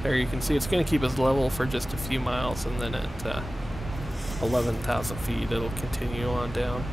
There you can see it's going to keep us level for just a few miles and then at uh, 11,000 feet it'll continue on down.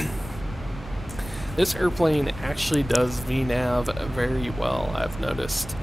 This airplane actually does VNAV very well, I've noticed.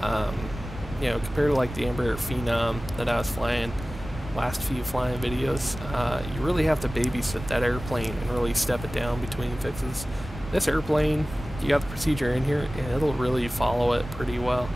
Um, you know, compared to like the Embraer Phenom that I was flying last few flying videos, uh, you really have to babysit that airplane and really step it down between fixes. This airplane, you got the procedure in here, and it'll really follow it pretty well.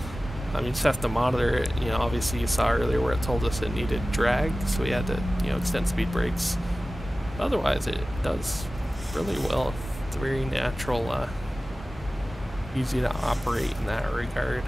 I mean, you just have to monitor it. You know, obviously you saw earlier where it told us it needed drag, so we had to, you know, extend speed brakes. Otherwise, it does really well it's very natural, uh, easy to operate in that regard.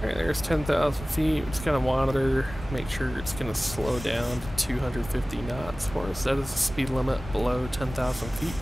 Alright, there's 10,000 feet. Just gonna monitor, make sure it's gonna slow down to 250 knots for us. That is the speed limit below 10,000 feet.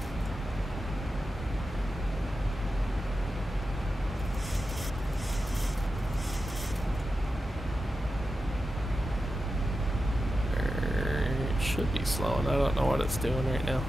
slowing. I don't know what doing right now.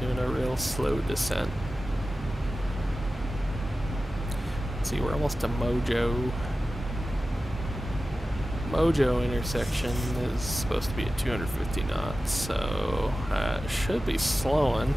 Doing a real slow descent. Let's see, we're almost to Mojo. Mojo intersection is supposed to be at 250 knots, so uh, should be slowing.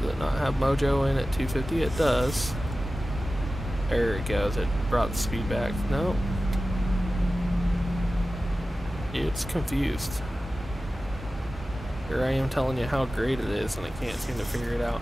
Does it not have Mojo in at 250? It does. There it goes. It brought the speed back. No, it's confused. Here I am telling you how great it is and I can't seem to figure it out.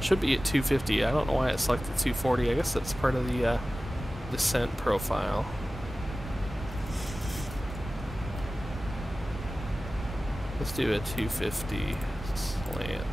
Should be at 250. I don't know why it selected 240. I guess that's part of the uh, descent profile. Let's do a 250 slant.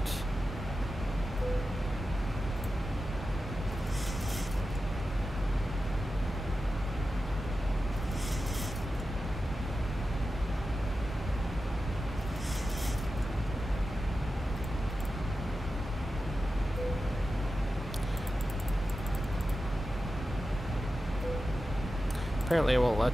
It won't let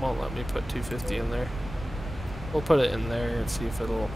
won't let me put 250 in there. We'll put it in there and see if it'll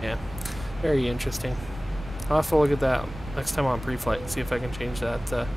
Yeah. Very interesting. I'll have to look at that next time on pre-flight and see if I can change that to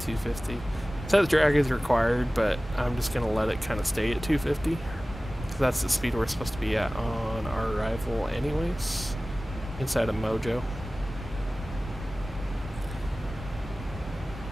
250. Set drag is required, but I'm just going to let it kind of stay at 250. Because that's the speed we're supposed to be at on our arrival anyways. Inside of Mojo.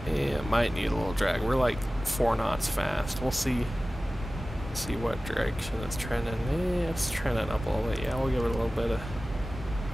Yeah, might need a little drag. We're like four knots fast. We'll see see what direction it's trending. Yeah, it's trending up a little bit. Yeah, we'll give it a little bit of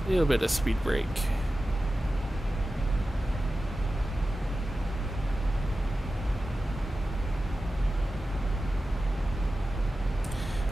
a little bit of speed brake.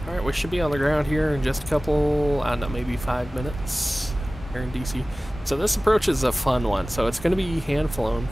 Alright, we should be on the ground here in just a couple, I don't know, maybe five minutes here in DC. So this approach is a fun one. So it's going to be hand flown.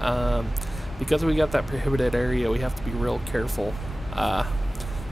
Um, because we got that prohibited area, we have to be real careful uh,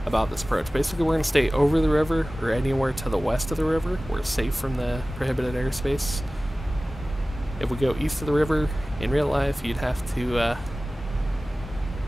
about this approach. Basically, we're going to stay over the river or anywhere to the west of the river. We're safe from the prohibited airspace. If we go east of the river, in real life, you'd have to uh,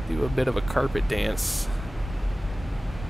do a bit of a carpet dance.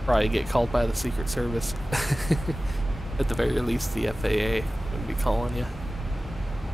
Probably get called by the Secret Service. At the very least, the FAA would be calling you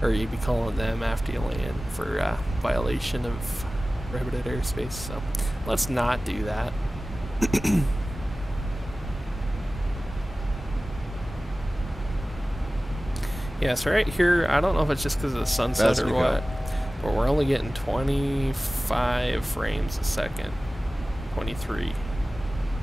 or you'd be calling them after you land for uh, violation of prohibited airspace. So let's not do that. yeah, so right here, I don't know if it's just because of the sunset or what, but we're only getting 25 frames a second. 23.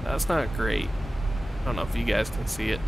That's not great. I don't know if you guys can see it.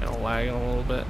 Kind of lagging a little bit.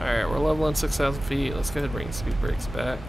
Alright, we're leveling 6,000 feet. Let's go ahead and bring speed brakes back.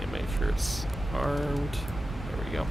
And make sure it's armed. There we go.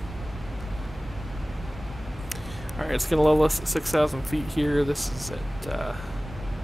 Alright, it's going to level us at 6,000 feet here. This is at uh,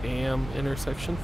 AM intersection.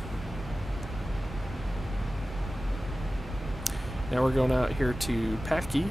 Now we're going out here to Paqui.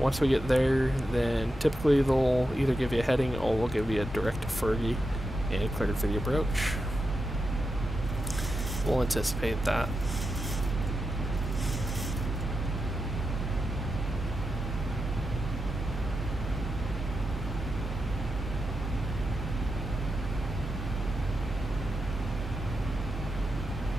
Once we get there, then typically they'll either give you a heading or we'll give you a direct to Fergie and cleared for the approach. We'll anticipate that.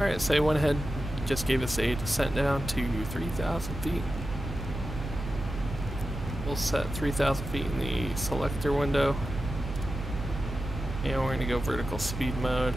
Alright, so I went ahead just gave us a descent down to 3,000 feet. We'll set 3,000 feet in the selector window. And we're going to go vertical speed mode.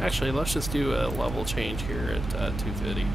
Actually, let's just do a level change here at uh, 250.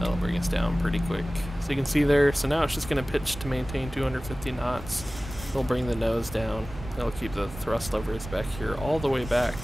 That'll bring us down pretty quick. So you can see there, so now it's just going to pitch to maintain 250 knots. It'll bring the nose down. That'll keep the thrust levers back here all the way back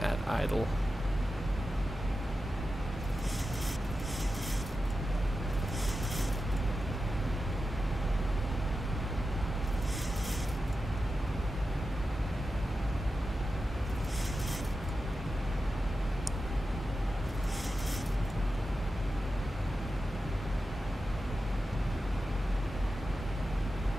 at idle.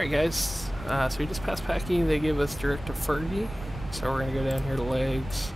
Alright guys, uh, so we just passed packing, they give us direct to Fergie. So we're going to go down here to legs,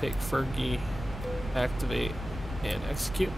take Fergie, activate, and execute.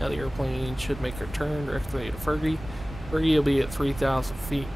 Now the airplane should make a turn directly to Fergie. Fergie will be at 3,000 feet.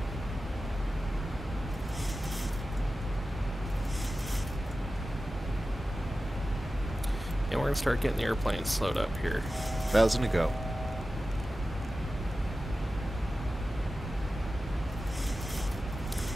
And we're to start getting the airplane slowed up here. Thousand to go.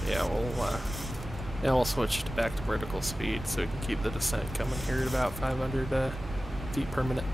Yeah, we'll, uh, now we'll switch back to vertical speed so we can keep the descent coming here at about 500 uh, feet per minute.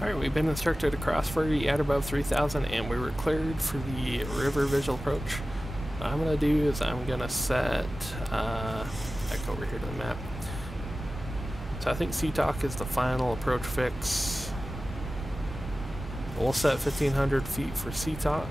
Alright, we've been instructed to cross Fergie at above 3000 and we were cleared for the river visual approach. What I'm going to do is I'm going to set, uh, back over here to the map. So I think CTOC is the final approach fix. We'll set 1500 feet for CTOC.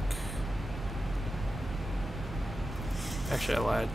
Actually, I lied.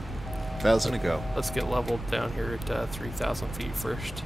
Thousand to go. Let's get leveled down here at uh, 3,000 feet first.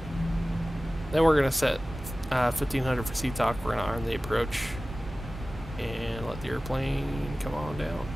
Then we're going to set uh, 1500 for CTOC, we're going to arm the approach and let the airplane come on down.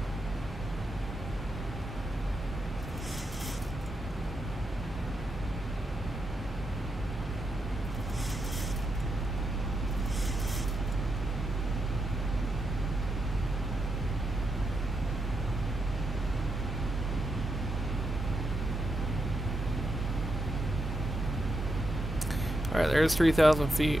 Alright, there's 3,000 feet.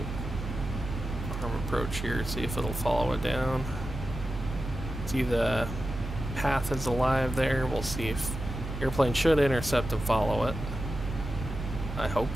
Arm approach here, see if it'll follow it down. See the path is alive there. We'll see if airplane should intercept and follow it. I hope.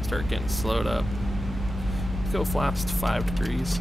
Start getting slowed up. Let's go flaps to 5 degrees.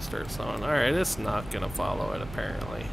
Start slowing. Alright, it's not going to follow it apparently.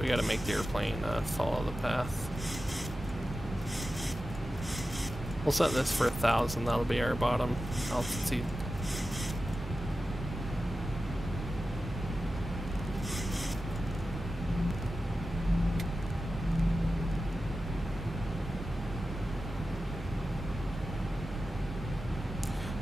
We gotta make the airplane uh, follow the path. We'll set this for a thousand, that'll be our bottom altitude.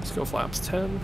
Let's go flaps 10.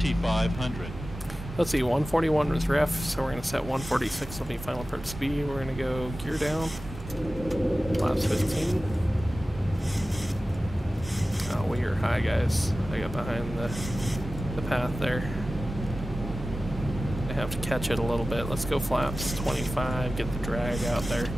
2500. Let's see, 141 was ref, so we're going to set 146 will be final approach speed. We're going to go gear down. Flaps 15. Oh, we are high, guys. I got behind the, the path there. I have to catch it a little bit. Let's go flaps 25, get the drag out there.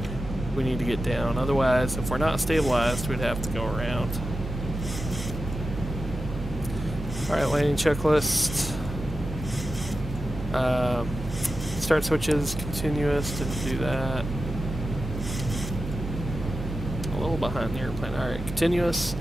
We need to get down. Otherwise, if we're not stabilized, we'd have to go around. Alright, landing checklist. Um, start switches, continuous, didn't do that. A little behind the airplane. Alright, continuous.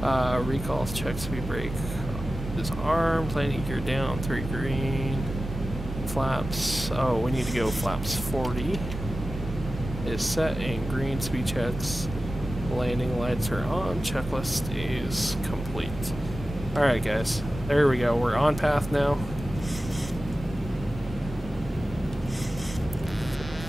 Uh, recalls, check speed brake. Is arm, landing gear down, 3 green. Flaps, oh, we need to go flaps 40. Is set in green speed checks. Landing lights are on, checklist is complete. Alright guys, there we go, we're on path now.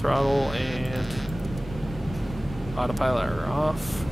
Throttle and autopilot are off.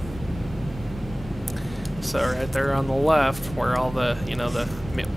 So right there on the left, where all the, you know, the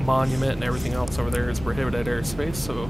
monument and everything else over there is prohibited airspace, so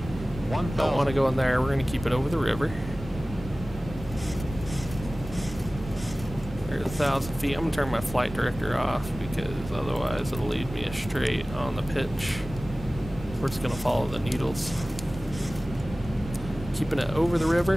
don't want to go in there, we're going to keep it over the river. There's a thousand feet. I'm gonna turn my flight director off because otherwise it'll lead me straight on the pitch. we're just gonna follow the needles. Keeping it over the river.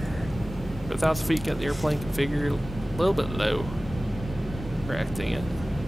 1,000 feet, got the airplane configured a little bit low. Correcting it.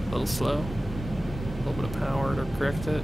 A little slow. A little bit of power to correct it.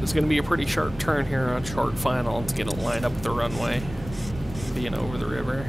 It's going to be a pretty sharp turn here on short final to get it lined up with the runway, being over the river.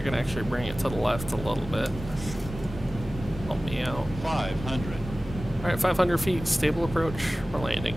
Going to actually bring it to the left a little bit. Help me out. 500. Alright, 500 feet, stable approach, we're landing.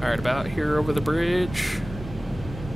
Alright, about here over the bridge.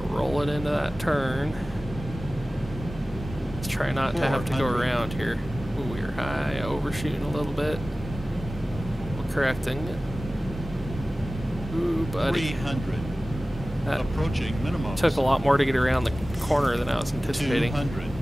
Rolling into that turn. Let's try not to have to go around here. Ooh, we're high, overshooting a little bit We're correcting it. Ooh, buddy. 300. That Approaching minimum. Took a lot more to get around the corner than I was anticipating. 200.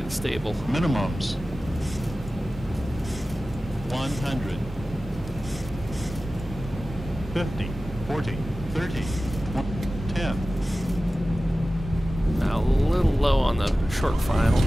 Get stable. Minimums. 100. 50, 40, 30, 10. Now a little low on the short final.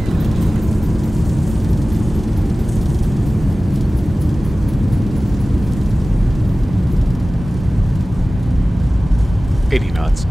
80 knots.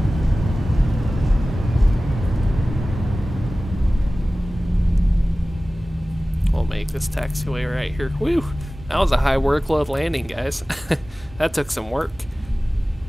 Make this taxiway right here. Whew! That was a high workload landing, guys. that took some work.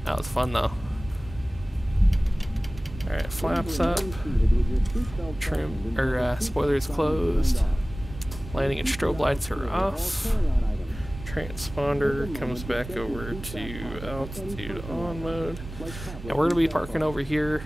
That was fun, though. Alright, flaps up. Trim, or uh, spoilers closed. Landing and strobe lights are off transponder comes back over to altitude on mode. And we're going to be parking over here.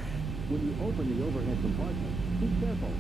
When you open the overhead compartment, be careful,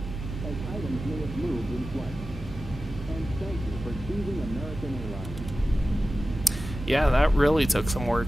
as items may have moved in flight. Yeah, that really took some work.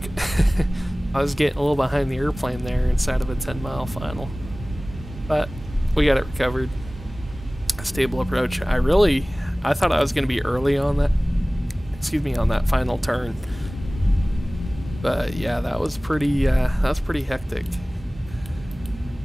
I was getting a little behind the airplane there inside of a 10 mile final. But we got it recovered. A Stable approach. I really, I thought I was going to be early on that excuse me, on that final turn. But yeah, that was pretty, uh, that was pretty hectic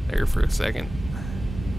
there for a second.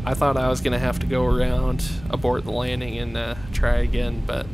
I thought I was going to have to go around, abort the landing, and uh, try again, but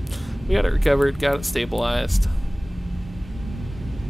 we got it recovered, got it stabilized.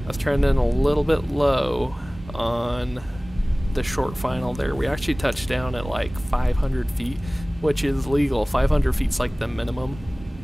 I was trending a little bit low on the short final there. We actually touched down at like 500 feet, which is legal. 500 feet's like the minimum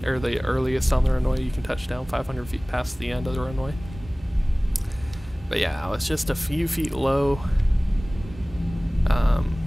or the earliest on the runway you can touch down 500 feet past the end of the runway. But yeah, I was just a few feet low. Um,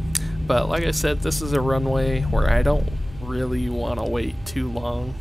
but like I said, this is a runway where I don't really want to wait too long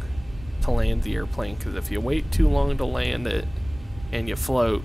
to land the airplane because if you wait too long to land it and you float,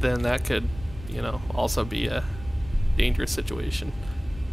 then that could, you know, also be a dangerous situation.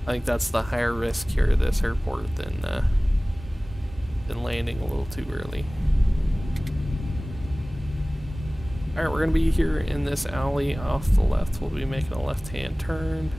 I think that's the higher risk here at this airport than uh, than landing a little too early. Alright, we're going to be here in this alley off the left. We'll be making a left-hand turn.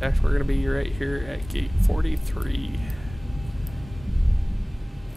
We're going to be right here at gate 43.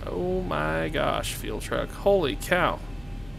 Oh my gosh, fuel truck. Holy cow.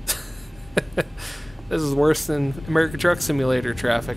this is worse than American Truck Simulator traffic.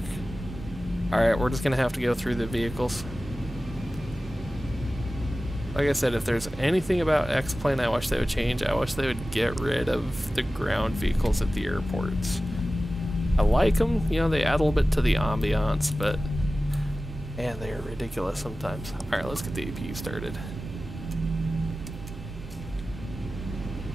Alright, we're just going to have to go through the vehicles. Like I said, if there's anything about X-Plane I wish they would change, I wish they would get rid of the ground vehicles at the airports. I like them, you know, they add a little bit to the ambiance, but man, they are ridiculous sometimes. Alright, let's get the APU started.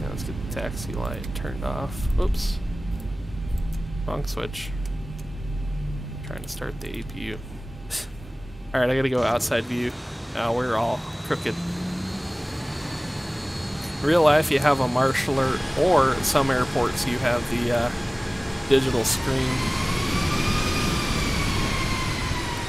Now let's get the taxi light turned off. Oops. Wrong switch. Trying to start the APU. Alright, I gotta go outside view. Now we're all crooked. In real life, you have a marshal alert, or some airports you have the uh, digital screen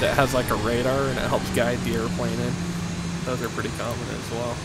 that has like a radar and it helps guide the airplane in. Those are pretty common as well.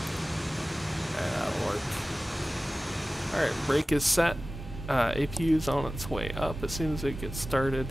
that'll work. Alright, brake is set. Uh, APU is on its way up as soon as it gets started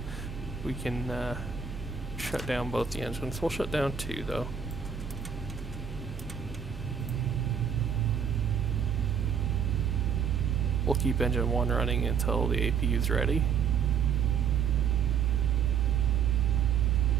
we can uh, shut down both the engines. We'll shut down two though. we'll keep engine 1 running until the APU is ready.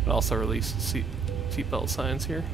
And also release seat seatbelt signs here.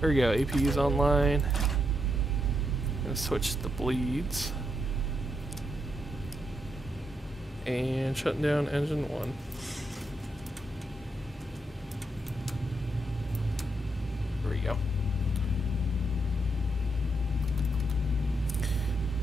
There we go, APU's online. Gonna switch the bleeds. And shutting down engine 1. There we go.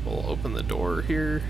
We'll open the door here.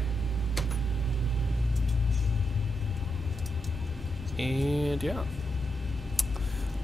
And yeah.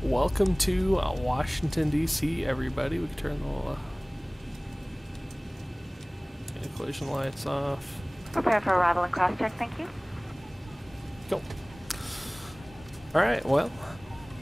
Welcome to uh, Washington, D.C., everybody. We can turn the uh, collision lights off. Prepare for arrival and cross-check, thank you. Cool. Alright, well,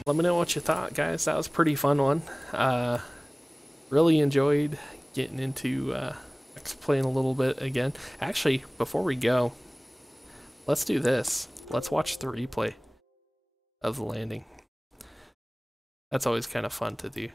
let me know what you thought, guys. That was a pretty fun one. Uh, really enjoyed getting into uh, X-Plane a little bit again. Actually, before we go, let's do this. Let's watch the replay of the landing. That's always kind of fun to do.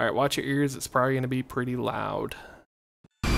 Alright, watch your ears. It's probably going to be pretty loud. In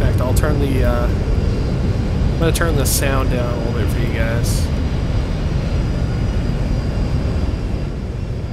fact, I'll turn the, uh, I'm going to turn the sound down a little bit for you guys.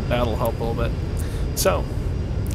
That'll help a little bit. So,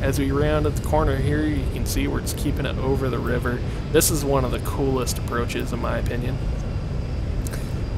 as we round at the corner here, you can see where it's keeping it over the river. This is one of the coolest approaches in my opinion.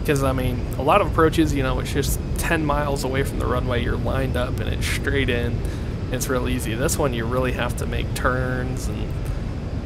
Because, I mean, a lot of approaches, you know, it's just 10 miles away from the runway, you're lined up and it's straight in. It's real easy. This one, you really have to make turns and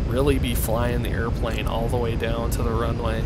really be flying the airplane all the way down to the runway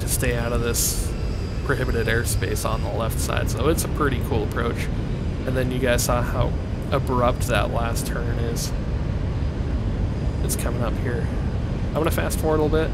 to stay out of this prohibited airspace on the left side. So it's a pretty cool approach. And then you guys saw how abrupt that last turn is. It's coming up here. I'm going to fast forward a little bit.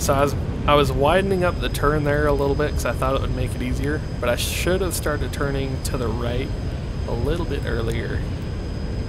So I was, I was widening up the turn there a little bit because I thought it would make it easier, but I should have started turning to the right a little bit earlier.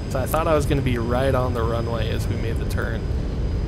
So I thought I was going to be right on the runway as we made the turn,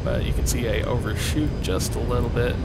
but you can see I overshoot just a little bit.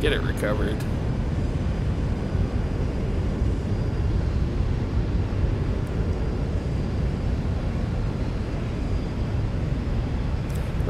Get it recovered.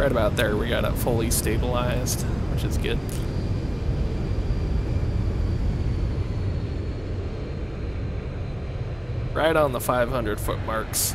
Right about there we got it fully stabilized, which is good. Right on the 500 foot marks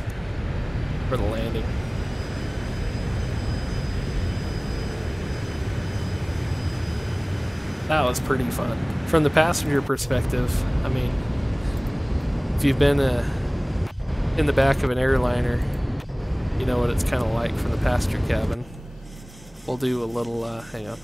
for the landing. That was pretty fun. From the passenger perspective, I mean, if you've been uh, in the back of an airliner, you know what it's kind of like from the passenger cabin. We'll do a little, uh, hang on.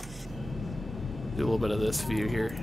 Do a little bit of this view here.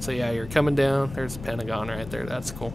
So yeah, you're coming down. There's the Pentagon right there. That's cool.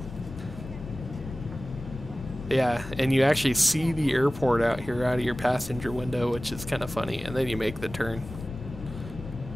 Yeah, and you actually see the airport out here out of your passenger window, which is kind of funny. And then you make the turn.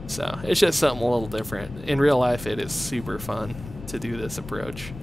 So it's just something a little different. In real life, it is super fun to do this approach.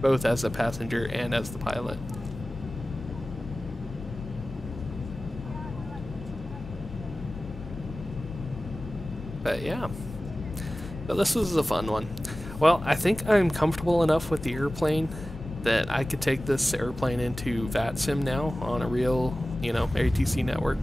Both as a passenger and as the pilot. But yeah. But this was a fun one. Well, I think I'm comfortable enough with the airplane that I could take this airplane into VATSIM now on a real, you know, ATC network.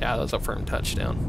Yeah, that was a firm touchdown.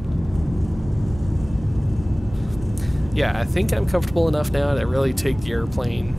Yeah, I think I'm comfortable enough now to really take the airplane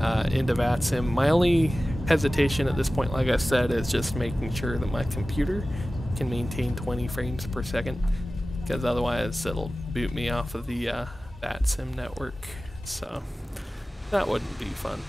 uh, into VATSIM. My only hesitation at this point, like I said, is just making sure that my computer can maintain 20 frames per second because otherwise it'll boot me off of the uh, VATSIM network. So that wouldn't be fun.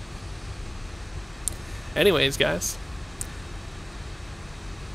Anyways, guys,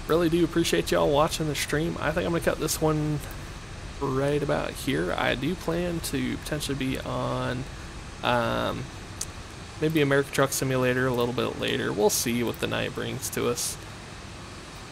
really do appreciate y'all watching the stream. I think I'm to cut this one right about here. I do plan to potentially be on um, maybe American Truck Simulator a little bit later. We'll see what the night brings to us.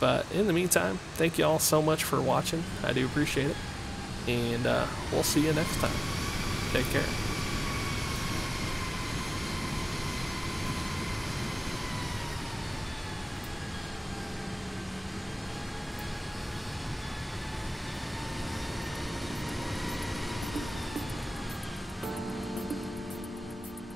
But in the meantime, thank you all so much for watching. I do appreciate it. And uh, we'll see you next time. Take care.